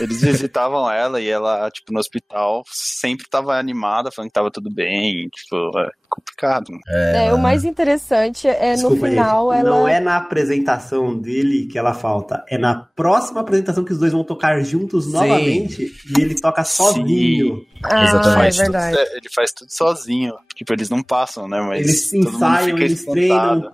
Eles visitavam ela e ela, tipo, no hospital, sempre tava animada, falando que tava tudo bem. Tipo, é complicado. É, o mais interessante é no Desculpa, final gente, ela. Não é na apresentação dele que ela falta, é na próxima apresentação que os dois vão tocar juntos Sim. novamente e ele toca sozinho. Ah, Exatamente. é verdade. ele faz tudo sozinho. Tipo, eles não passam, né? Mas Eles todo mundo ensaiam, fica eles espantado. treinam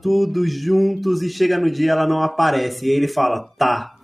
tudo juntos e chega no dia ela não aparece. E aí ele fala: tá,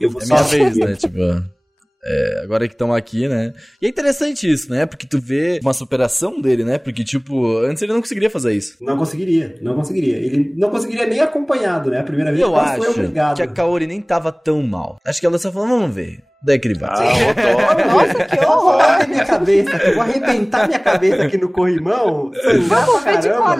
eu vou É vez, né? Tipo. É, agora que estão aqui, né? E é interessante isso, né? Porque tu vê uma superação dele, né? Porque, tipo, antes ele não conseguiria fazer isso. Não conseguiria, não conseguiria. Ele não conseguiria nem acompanhado, né? A primeira vez Eu quase foi acho obrigado. que a Kaori nem tava tão mal. Acho que ela só falou, vamos ver. Daí que ele vai. Ah. Nossa, que horror! Minha cabeça, que eu vou arrebentar minha cabeça aqui no corrimão. Vamos ver de qual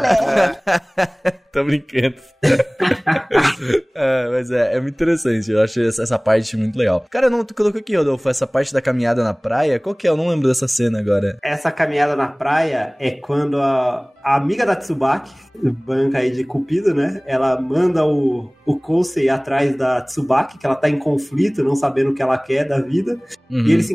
é. Tô brincando. É, mas é, é muito interessante. Eu acho essa, essa parte muito legal. Cara, não, tu colocou aqui, Rodolfo, essa parte da caminhada na praia. Qual que é? Eu não lembro dessa cena agora. Essa caminhada na praia é quando a, a amiga da Tsubaki, banca aí de Cupido, né? Ela manda o, o Kousei atrás da Tsubaki, que ela tá em conflito, não sabendo o que ela quer da vida. Uhum. E eles se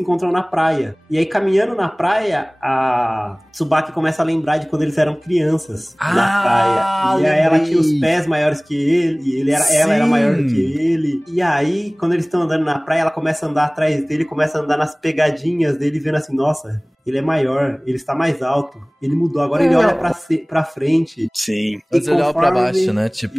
encontram na praia. E aí, caminhando na praia, a Tsubaki começa a lembrar de quando eles eram crianças na Ah, praia. E aí ela tinha os pés maiores que ele, e ele era, ela era maior do que ele. E aí, quando eles estão andando na praia, ela começa a andar atrás dele, começa a andar nas pegadinhas dele, vendo assim, nossa, ele é maior, ele está mais alto, ele mudou, agora ele Não. olha pra, pra frente. Sim. Antes E ele olhava pra conforme- baixo, né? Tipo.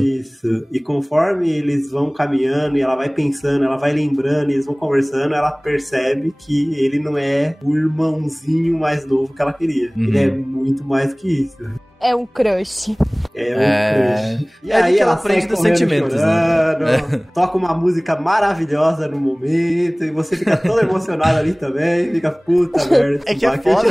Isso. E conforme eles vão caminhando e ela vai pensando, ela vai lembrando, e eles vão conversando, ela percebe que ele não é o irmãozinho mais novo que ela queria. Uhum. Ele é muito mais que isso. É um crush. É um É. crush. E É aí que ela aprende sai dos sentimentos, né? chorando, toca uma música maravilhosa no momento, e você fica todo emocionado ali também, fica puta merda. É que é foda,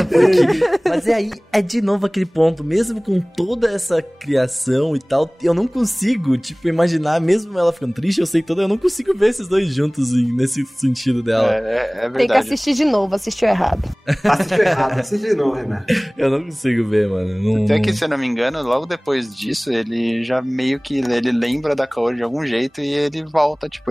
entendo. Mas é aí, é de novo aquele ponto, mesmo com toda essa criação e tal, eu não consigo, tipo, imaginar, mesmo ela ficando triste, eu sei toda, eu não consigo ver esses dois juntos em- nesse sentido É, dela. é, é Tem que verdade. assistir de novo, assistiu errado. Assistiu errado, assiste de novo, Renato. Eu não consigo ver, mano. Não, Até que, se eu não me engano, logo depois disso, ele já meio que ele lembra da Kaori de algum jeito e ele volta, tipo,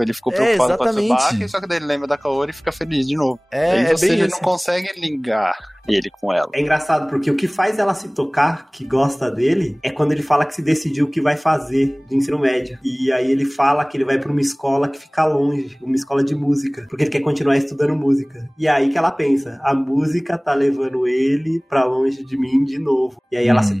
ele ficou É, preocupado com a. Tsubaki, só que daí ele lembra da Kaori e fica feliz de novo. É, Aí é você bem já isso. não consegue ligar ele com ela. É engraçado, porque o que faz ela se tocar, que gosta dele, é quando ele fala que se decidiu o que vai fazer do ensino médio. E aí ele fala que ele vai pra uma escola que fica longe, uma escola de música, porque ele quer continuar estudando música. E aí que ela pensa, a música tá levando ele pra longe de mim de novo. E aí ela Hum. se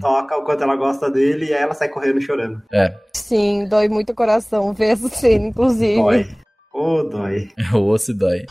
toca o quanto ela gosta dele e aí ela sai correndo chorando. É, Sim, dói muito o coração ver essa cena, inclusive. Dói. Ô, dói. o osso dói.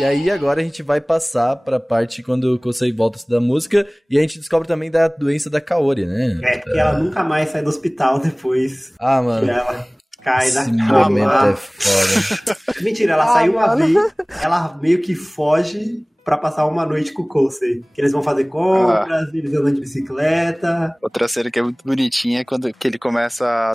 E aí agora a gente vai passar pra parte quando o Kosei volta a estudar música e a gente descobre também da doença da Kaori, né? É, porque ela nunca mais sai do hospital depois Ah, que mano. ela cai da Esse momento é cama. foda. Mentira, ela Ah, saiu uma mano. vez, ela meio que foge pra passar uma noite com o Kosei. Que eles vão fazer compras, eles andam de bicicleta. Outra cena que é muito bonitinha é quando que ele começa a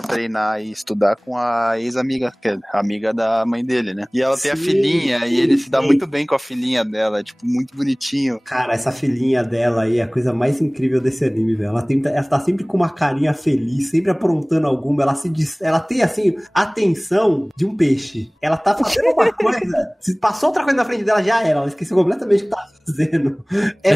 treinar e estudar com a ex-amiga, que é amiga da mãe dele, né? E ela tem a Sim, filhinha e ele se dá sim. muito bem com a filhinha dela, tipo, muito bonitinho. Cara, essa filhinha dela aí é a coisa mais incrível desse anime, velho. Ela, tenta, ela tá sempre com uma carinha feliz, sempre aprontando alguma. Ela se dis- ela tem assim a atenção de um peixe. Ela tá fazendo uma coisa, se passou outra coisa na frente dela já era. Ela esqueceu completamente tava fazendo. É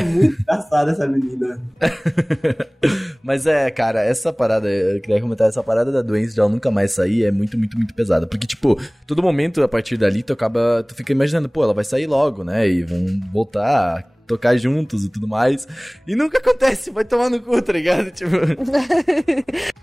muito engraçada essa menina. Mas é, cara, essa parada, eu queria comentar, essa parada da doença de ela nunca mais sair é muito, muito, muito pesada. Porque, tipo, todo momento a partir dali tu acaba, tu fica imaginando, pô, ela vai sair logo, né? E vão voltar tocar juntos e tudo mais. E nunca acontece, vai tomar no cu, tá ligado? Tipo,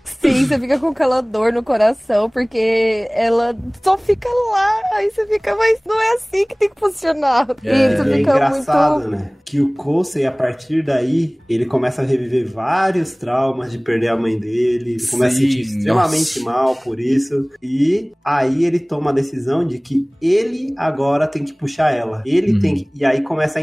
Sim, você fica com aquela dor no coração, porque ela só fica lá, aí você fica, mas não é assim que tem que funcionar. É. e isso É engraçado, muito. né? Que o Coulson, a partir daí, ele começa a reviver vários traumas de perder a mãe dele, ele começa a se sentir Sim, extremamente nossa. mal por isso. E aí ele toma a decisão de que ele agora tem que puxar ela. Ele Uhum. tem que... E aí começa a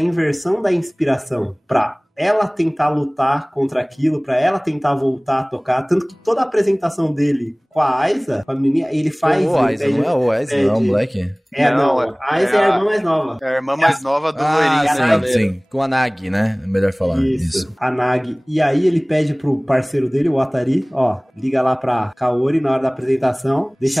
inversão da inspiração pra ela tentar lutar contra aquilo, pra ela tentar voltar a tocar. Tanto que toda a apresentação dele com a Aiza, com a menina, ele faz. o ele Aiza, pede- não é o Aiza, não é o pede- moleque? É, não. Não, a Aiza é, é a irmã mais nova. É a irmã mais nova do Ah, loirinho. sim, sim. Com a Nag, né? É melhor falar. Isso, Isso. a Nag. E aí ele pede pro parceiro dele, o Atari, ó, liga lá pra Kaori na hora da apresentação, deixa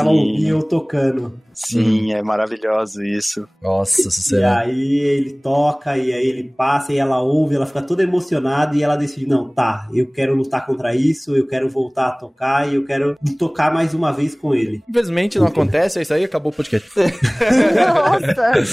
ela Sim. ouvir eu tocando. Sim, é maravilhoso isso. Nossa, essa E aí ele toca, e aí ele passa, e ela ouve, ela fica toda emocionada, e ela decide, não, tá, eu quero lutar contra isso, eu quero voltar a tocar, e eu quero tocar mais uma vez com ele. Infelizmente não acontece, é isso aí, acabou o podcast. Nossa!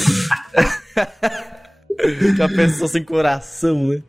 Já pensou sem coração, né?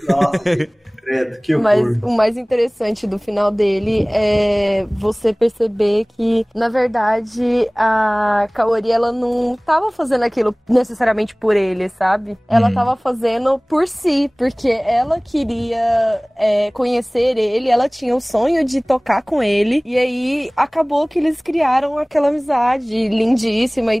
Nossa, credo, que horror. Mas o mais interessante do final dele é você perceber que, na verdade, a Kaori ela não tava fazendo aquilo necessariamente por ele, sabe? Ela Uhum. tava fazendo por si, porque ela queria é, conhecer ele, ela tinha o sonho de tocar com ele, e aí acabou que eles criaram aquela amizade lindíssima e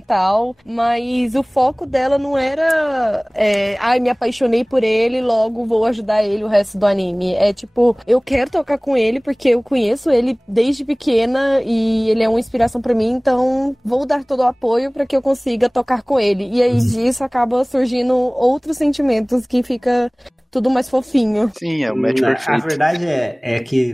tal, mas o foco dela não era, é, ai, me apaixonei por ele, logo vou ajudar ele o resto do anime. É tipo, eu quero tocar com ele porque eu conheço ele desde pequena e ele é uma inspiração pra mim, então vou dar todo o apoio pra que eu consiga tocar com ele. E aí disso acaba surgindo outros sentimentos que fica tudo mais fofinho. Sim, é o match Na- A perfeito. verdade é, é que,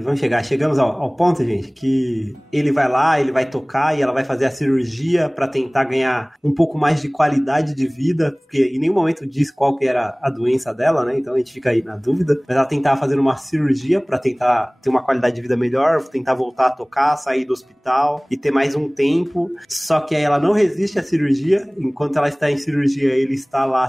vamos chegar, chegamos ao, ao ponto, gente, que ele vai lá, ele vai tocar e ela vai fazer a cirurgia pra tentar ganhar um pouco mais de qualidade de vida, porque em nenhum momento diz qual que era a doença dela, né? Então a gente fica aí na dúvida. Mas ela tentava fazer uma cirurgia pra tentar ter uma qualidade de vida melhor, tentar voltar a tocar, sair do hospital e ter mais um tempo. Só que aí ela não resiste à cirurgia, enquanto ela está em cirurgia, ele está lá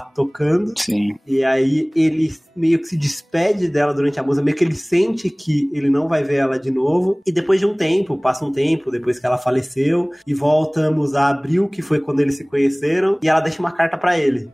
tocando. Sim. E aí ele meio que se despede dela durante a música, meio que ele sente que ele não vai ver ela de novo. E depois de um tempo, passa um tempo, depois que ela faleceu, e voltamos a abril, que foi quando eles se conheceram, e ela deixa uma carta pra ele.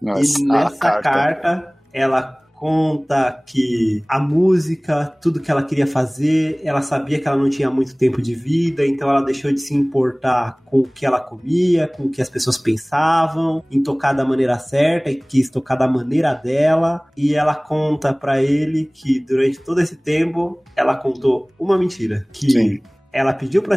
Nossa, e nessa carta. ela conta que a música, tudo que ela queria fazer, ela sabia que ela não tinha muito tempo de vida, então ela deixou de se importar com o que ela comia, com o que as pessoas pensavam, em tocar da maneira certa e quis tocar da maneira dela. E ela conta pra ele que durante todo esse tempo ela contou uma mentira, que Sim. Ela pediu pra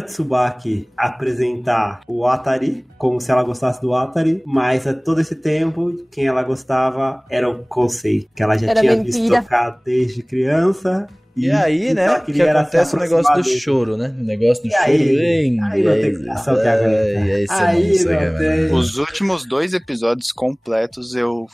Tsubaki apresentar o Atari, como se ela gostasse do Atari, mas a todo esse tempo, quem ela gostava era o Kosei, que ela já Era tinha mentira. visto tocar desde criança. E aí, o né, ela que acontece o negócio do dele. choro, né? O negócio do E choro. aí? Aí não tem explicação que aguenta. Ai, aí você Aí não consegue não aguentar. tem. Os últimos dois episódios completos eu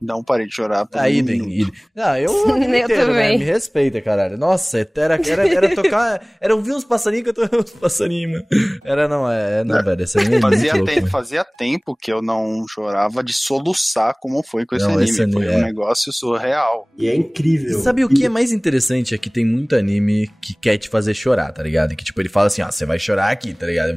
não parei de chorar. por Aí, um bem. Não, eu, Eu inteiro, né? também. Me respeita, caralho. Nossa, era, era, era tocar. Era ouvir uns passarinhos que eu tô uns passarinhos, mano. Era, não, é, não, velho. Esse anime é muito Fazia louco, tempo, mano. fazia tempo que eu não chorava de soluçar como foi com esse Não, anime. esse anime, Foi é. um negócio surreal. E é incrível. E sabe o que é mais interessante? É que tem muito anime que quer te fazer chorar, tá ligado? Que tipo, ele fala assim, ó, você vai chorar aqui, tá ligado? Eu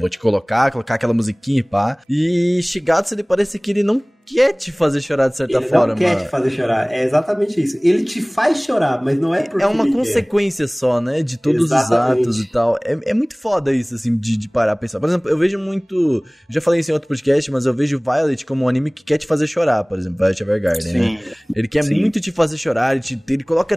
vou te colocar, colocar aquela musiquinha e pá. E Shigatsu, ele parece que ele não quer te fazer chorar de certa Ele forma. não quer te fazer chorar. É exatamente isso. Ele te faz chorar, mas não é porque É uma ele quer. consequência só, né? De todos Exatamente. os atos e tal. É, é muito foda isso, assim, de, de parar a pensar. Por exemplo, eu vejo muito. Eu já falei isso em outro podcast, mas eu vejo Violet como um anime que quer te fazer chorar, por exemplo, Violet Evergarden, né? Sim. Ele quer Sim. muito te fazer chorar, ele, te- ele coloca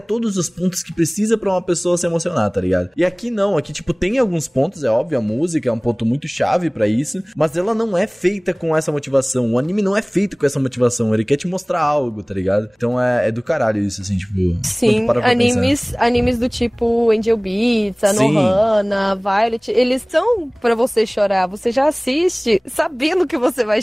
todos os pontos que precisa pra uma pessoa se emocionar, tá ligado? E aqui não, aqui, tipo, tem alguns pontos, é óbvio, a música é um ponto muito chave pra isso, mas ela não é feita com essa motivação. O anime não é feito com essa motivação, ele quer te mostrar algo, tá ligado? Então é, é do caralho isso, assim, tipo. Sim, para pensar. animes, animes do tipo Angel Beats. Anohana, Violet, eles são pra você chorar. Você já assiste sabendo que você vai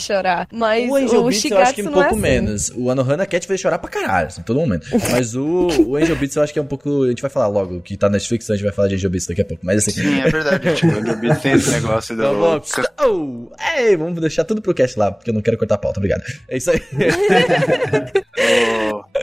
chorar. Mas O o, Angel Beats eu acho que Shigatsu um não é pouco assim. menos. O Anohana quer te fazer chorar pra caralho, assim, todo momento. Mas o, o Angel Beats eu acho que é um pouco. A gente vai falar logo, que tá na Netflix, a gente vai falar de Angel Beats daqui a pouco. Mas assim. Sim, é verdade. tipo, o Angel Beats tem esse negócio do... Vamos, oh, ei, vamos deixar tudo pro cast lá, porque eu não quero cortar a pauta, obrigado. É isso aí.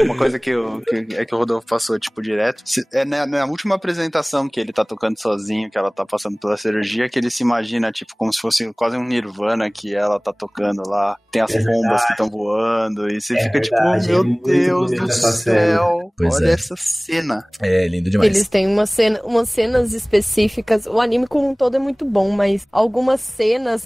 Uma coisa que, eu, que é que o Rodolfo passou, tipo, direto. É na, na última apresentação que ele tá tocando sozinho, que ela tá passando pela cirurgia, que ele se imagina, tipo, como se fosse quase um Nirvana que ela tá tocando lá. Tem as É bombas verdade. que estão voando. E você É fica verdade, tipo, é meu muito Deus do céu. Pois olha é. essa cena. É, lindo demais. Eles têm uma cena, umas cenas específicas. O anime como um todo é muito bom, mas algumas cenas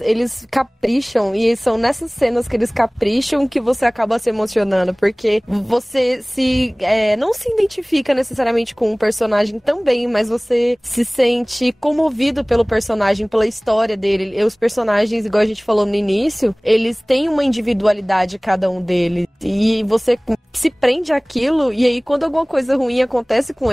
eles capricham e são nessas cenas que eles capricham que você acaba se emocionando, porque você se é, não se identifica necessariamente com o personagem também, mas você se sente comovido pelo personagem, pela história dele. E os personagens, igual a gente falou no início, eles têm uma individualidade cada um deles e você se prende àquilo e aí quando alguma coisa ruim acontece com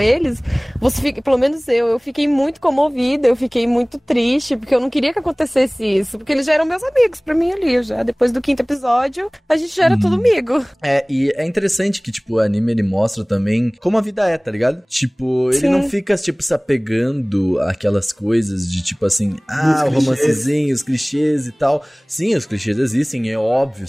eles, você fica, pelo menos eu, eu fiquei muito comovida, eu fiquei muito triste, porque eu não queria que acontecesse isso, porque eles já eram meus amigos pra mim ali, já depois do quinto episódio, a gente já era tudo amigo. É, e é interessante que, tipo, o anime ele mostra também como a vida é, tá ligado? Tipo, ele Sim. não fica, tipo, se apegando àquelas coisas de, tipo assim, ah, o clichês. romancezinho, os clichês e tal. Sim, os clichês existem, é óbvio,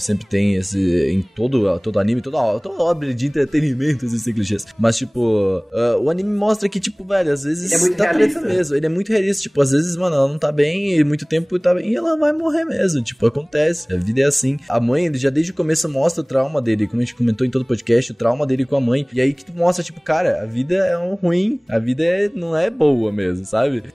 sempre tem esse. Em todo, todo anime, toda, toda obra de entretenimento existem clichês. Mas, tipo, ah, o anime mostra que, tipo, velho, às vezes Ele é muito dá realista. treta mesmo. Ele é muito realista. Tipo, às vezes, mano, ela não tá bem e muito tempo tá bem e ela vai morrer mesmo. Tipo, acontece. A vida é assim. A mãe, ele já desde o começo mostra o trauma dele. Como a gente comentou em todo o podcast, o trauma dele com a mãe. E aí que tu mostra, tipo, cara, a vida é um ruim. A vida é, não é boa mesmo, sabe?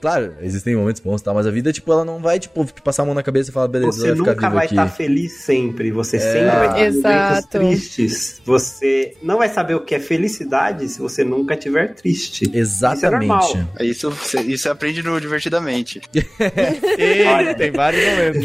Claro, existem momentos bons, tá? Mas a vida, tipo, ela não vai, tipo, passar a mão na cabeça e falar, beleza, Você vai ficar nunca vai estar feliz sempre. Você É. sempre vai ter momentos Exato. Tristes. Você não vai saber o que é felicidade se você nunca estiver triste. Exatamente. normal. É Isso, você- isso você aprende no Divertidamente. Sim, tem vários momentos.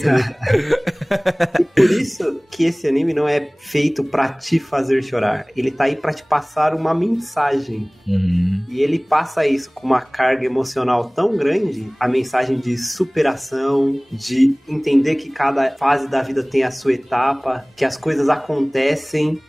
E por isso que esse anime não é feito pra te fazer chorar. Ele tá aí pra te passar uma mensagem. Uhum. E ele passa isso com uma carga emocional tão grande, a mensagem de superação, de entender que cada fase da vida tem a sua etapa, que as coisas acontecem,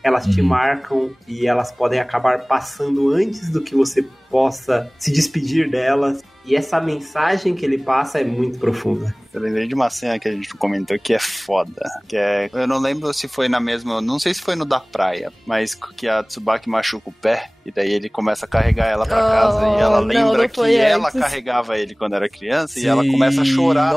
elas te Uhum. marcam e elas podem acabar passando antes do que você possa se despedir delas. E essa mensagem que ele passa é muito profunda. Eu lembrei de uma cena que a gente comentou que é foda. Que é. Eu não lembro se foi na mesma. Não sei se foi no da praia, mas que a Tsubaki machuca o pé. E daí ele começa a carregar ela pra casa. E ela Oh, não, lembra não que foi ela antes. carregava ele quando era criança. E ela começa a chorar nas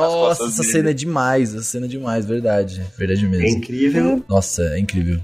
Nossa, costas essa dele. cena é demais. Essa cena é demais, verdade. Verdade É mesmo. incrível. Nossa, é incrível.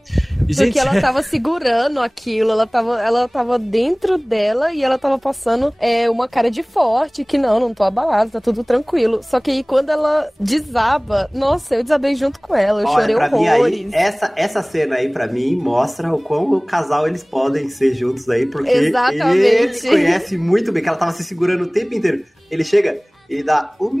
Porque ela tava segurando aquilo, ela tava, ela tava dentro dela e ela tava passando é, uma cara de forte, que não, não tô abalada, tá tudo tranquilo. Só que aí quando ela desaba, nossa, eu desabei junto com ela, eu Olha, chorei pra mim horrores. aí, essa, essa cena aí, pra mim, mostra o quão o casal eles podem ser juntos aí, porque Exatamente. ele conhece muito bem, que ela tava se segurando o tempo inteiro. Ele chega, ele dá uma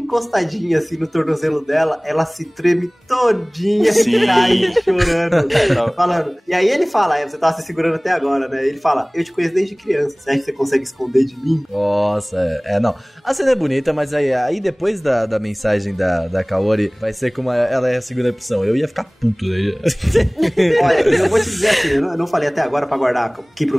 encostadinha assim no tornozelo dela, ela se treme todinha Sim. e cai chorando, falando. E aí ele fala, é, você tava se segurando até agora, né? Ele fala, eu te conheço desde criança, você acha que você consegue esconder de mim? Nossa, é, é, não. A cena é bonita, mas aí, aí depois da, da mensagem da, da Kaori, vai ser como ela é a segunda opção. Eu ia ficar puto. Né? Olha, eu vou te dizer assim, eu não, eu não falei até agora pra guardar aqui pro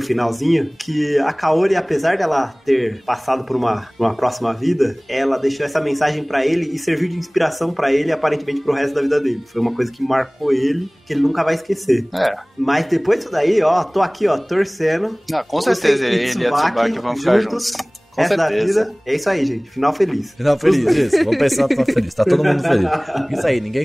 finalzinho, que a Kaori, apesar dela ter passado por uma, uma próxima vida, ela deixou essa mensagem pra ele e serviu de inspiração pra ele, aparentemente pro resto da vida dele. Foi uma coisa que marcou ele, que ele nunca vai esquecer. É. Mas depois disso daí, ó, tô aqui, ó, torcendo. Não, com certeza e ele e a Tsubaki vão ficar juntos. Com resto da certeza. vida. É isso aí, gente. Final feliz. Final feliz, isso. Vamos pensar no final feliz. Tá todo mundo feliz. Isso aí, ninguém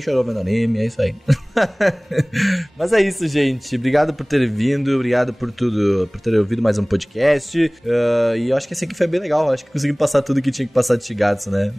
chorou vendo anime, é isso aí. Mas é isso, gente. Obrigado por ter vindo, obrigado por tudo, por ter ouvido mais um podcast. Ah, e eu acho que esse aqui foi bem legal. Acho que conseguimos passar tudo que tinha que passar de Shigatsu, né?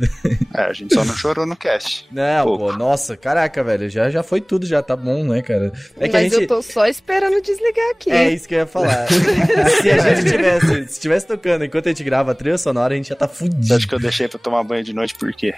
É, a gente só não chorou no cast. Não, Pouco. pô, nossa, caraca, velho. Já, já foi tudo, já tá bom, né, cara? É que a Mas gente. eu tô só esperando desligar aqui. É isso que eu ia falar. se a gente tivesse, se tivesse tocando enquanto a gente grava a trilha sonora, a gente já tá Você fudido. acha que eu deixei pra tomar banho de noite por quê?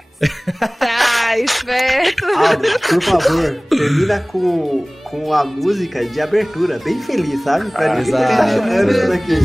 Tá, esperto. Aldo, por favor, termina com, com a música de abertura, bem feliz, sabe? Pra Ah, ninguém exato. ficar chorando isso daqui.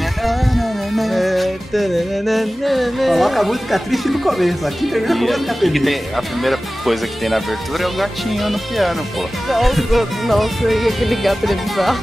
Coloca a música triste no começo, aqui termina com a música Que feliz. tem, a primeira coisa que tem na abertura é o gatinho no piano, pô. Nossa, nossa, eu ia ligar a televisão.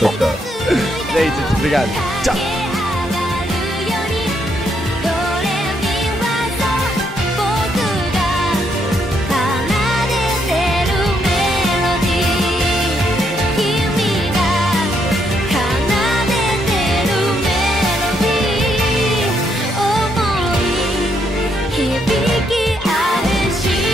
Total. Gente, obrigado. Tchau.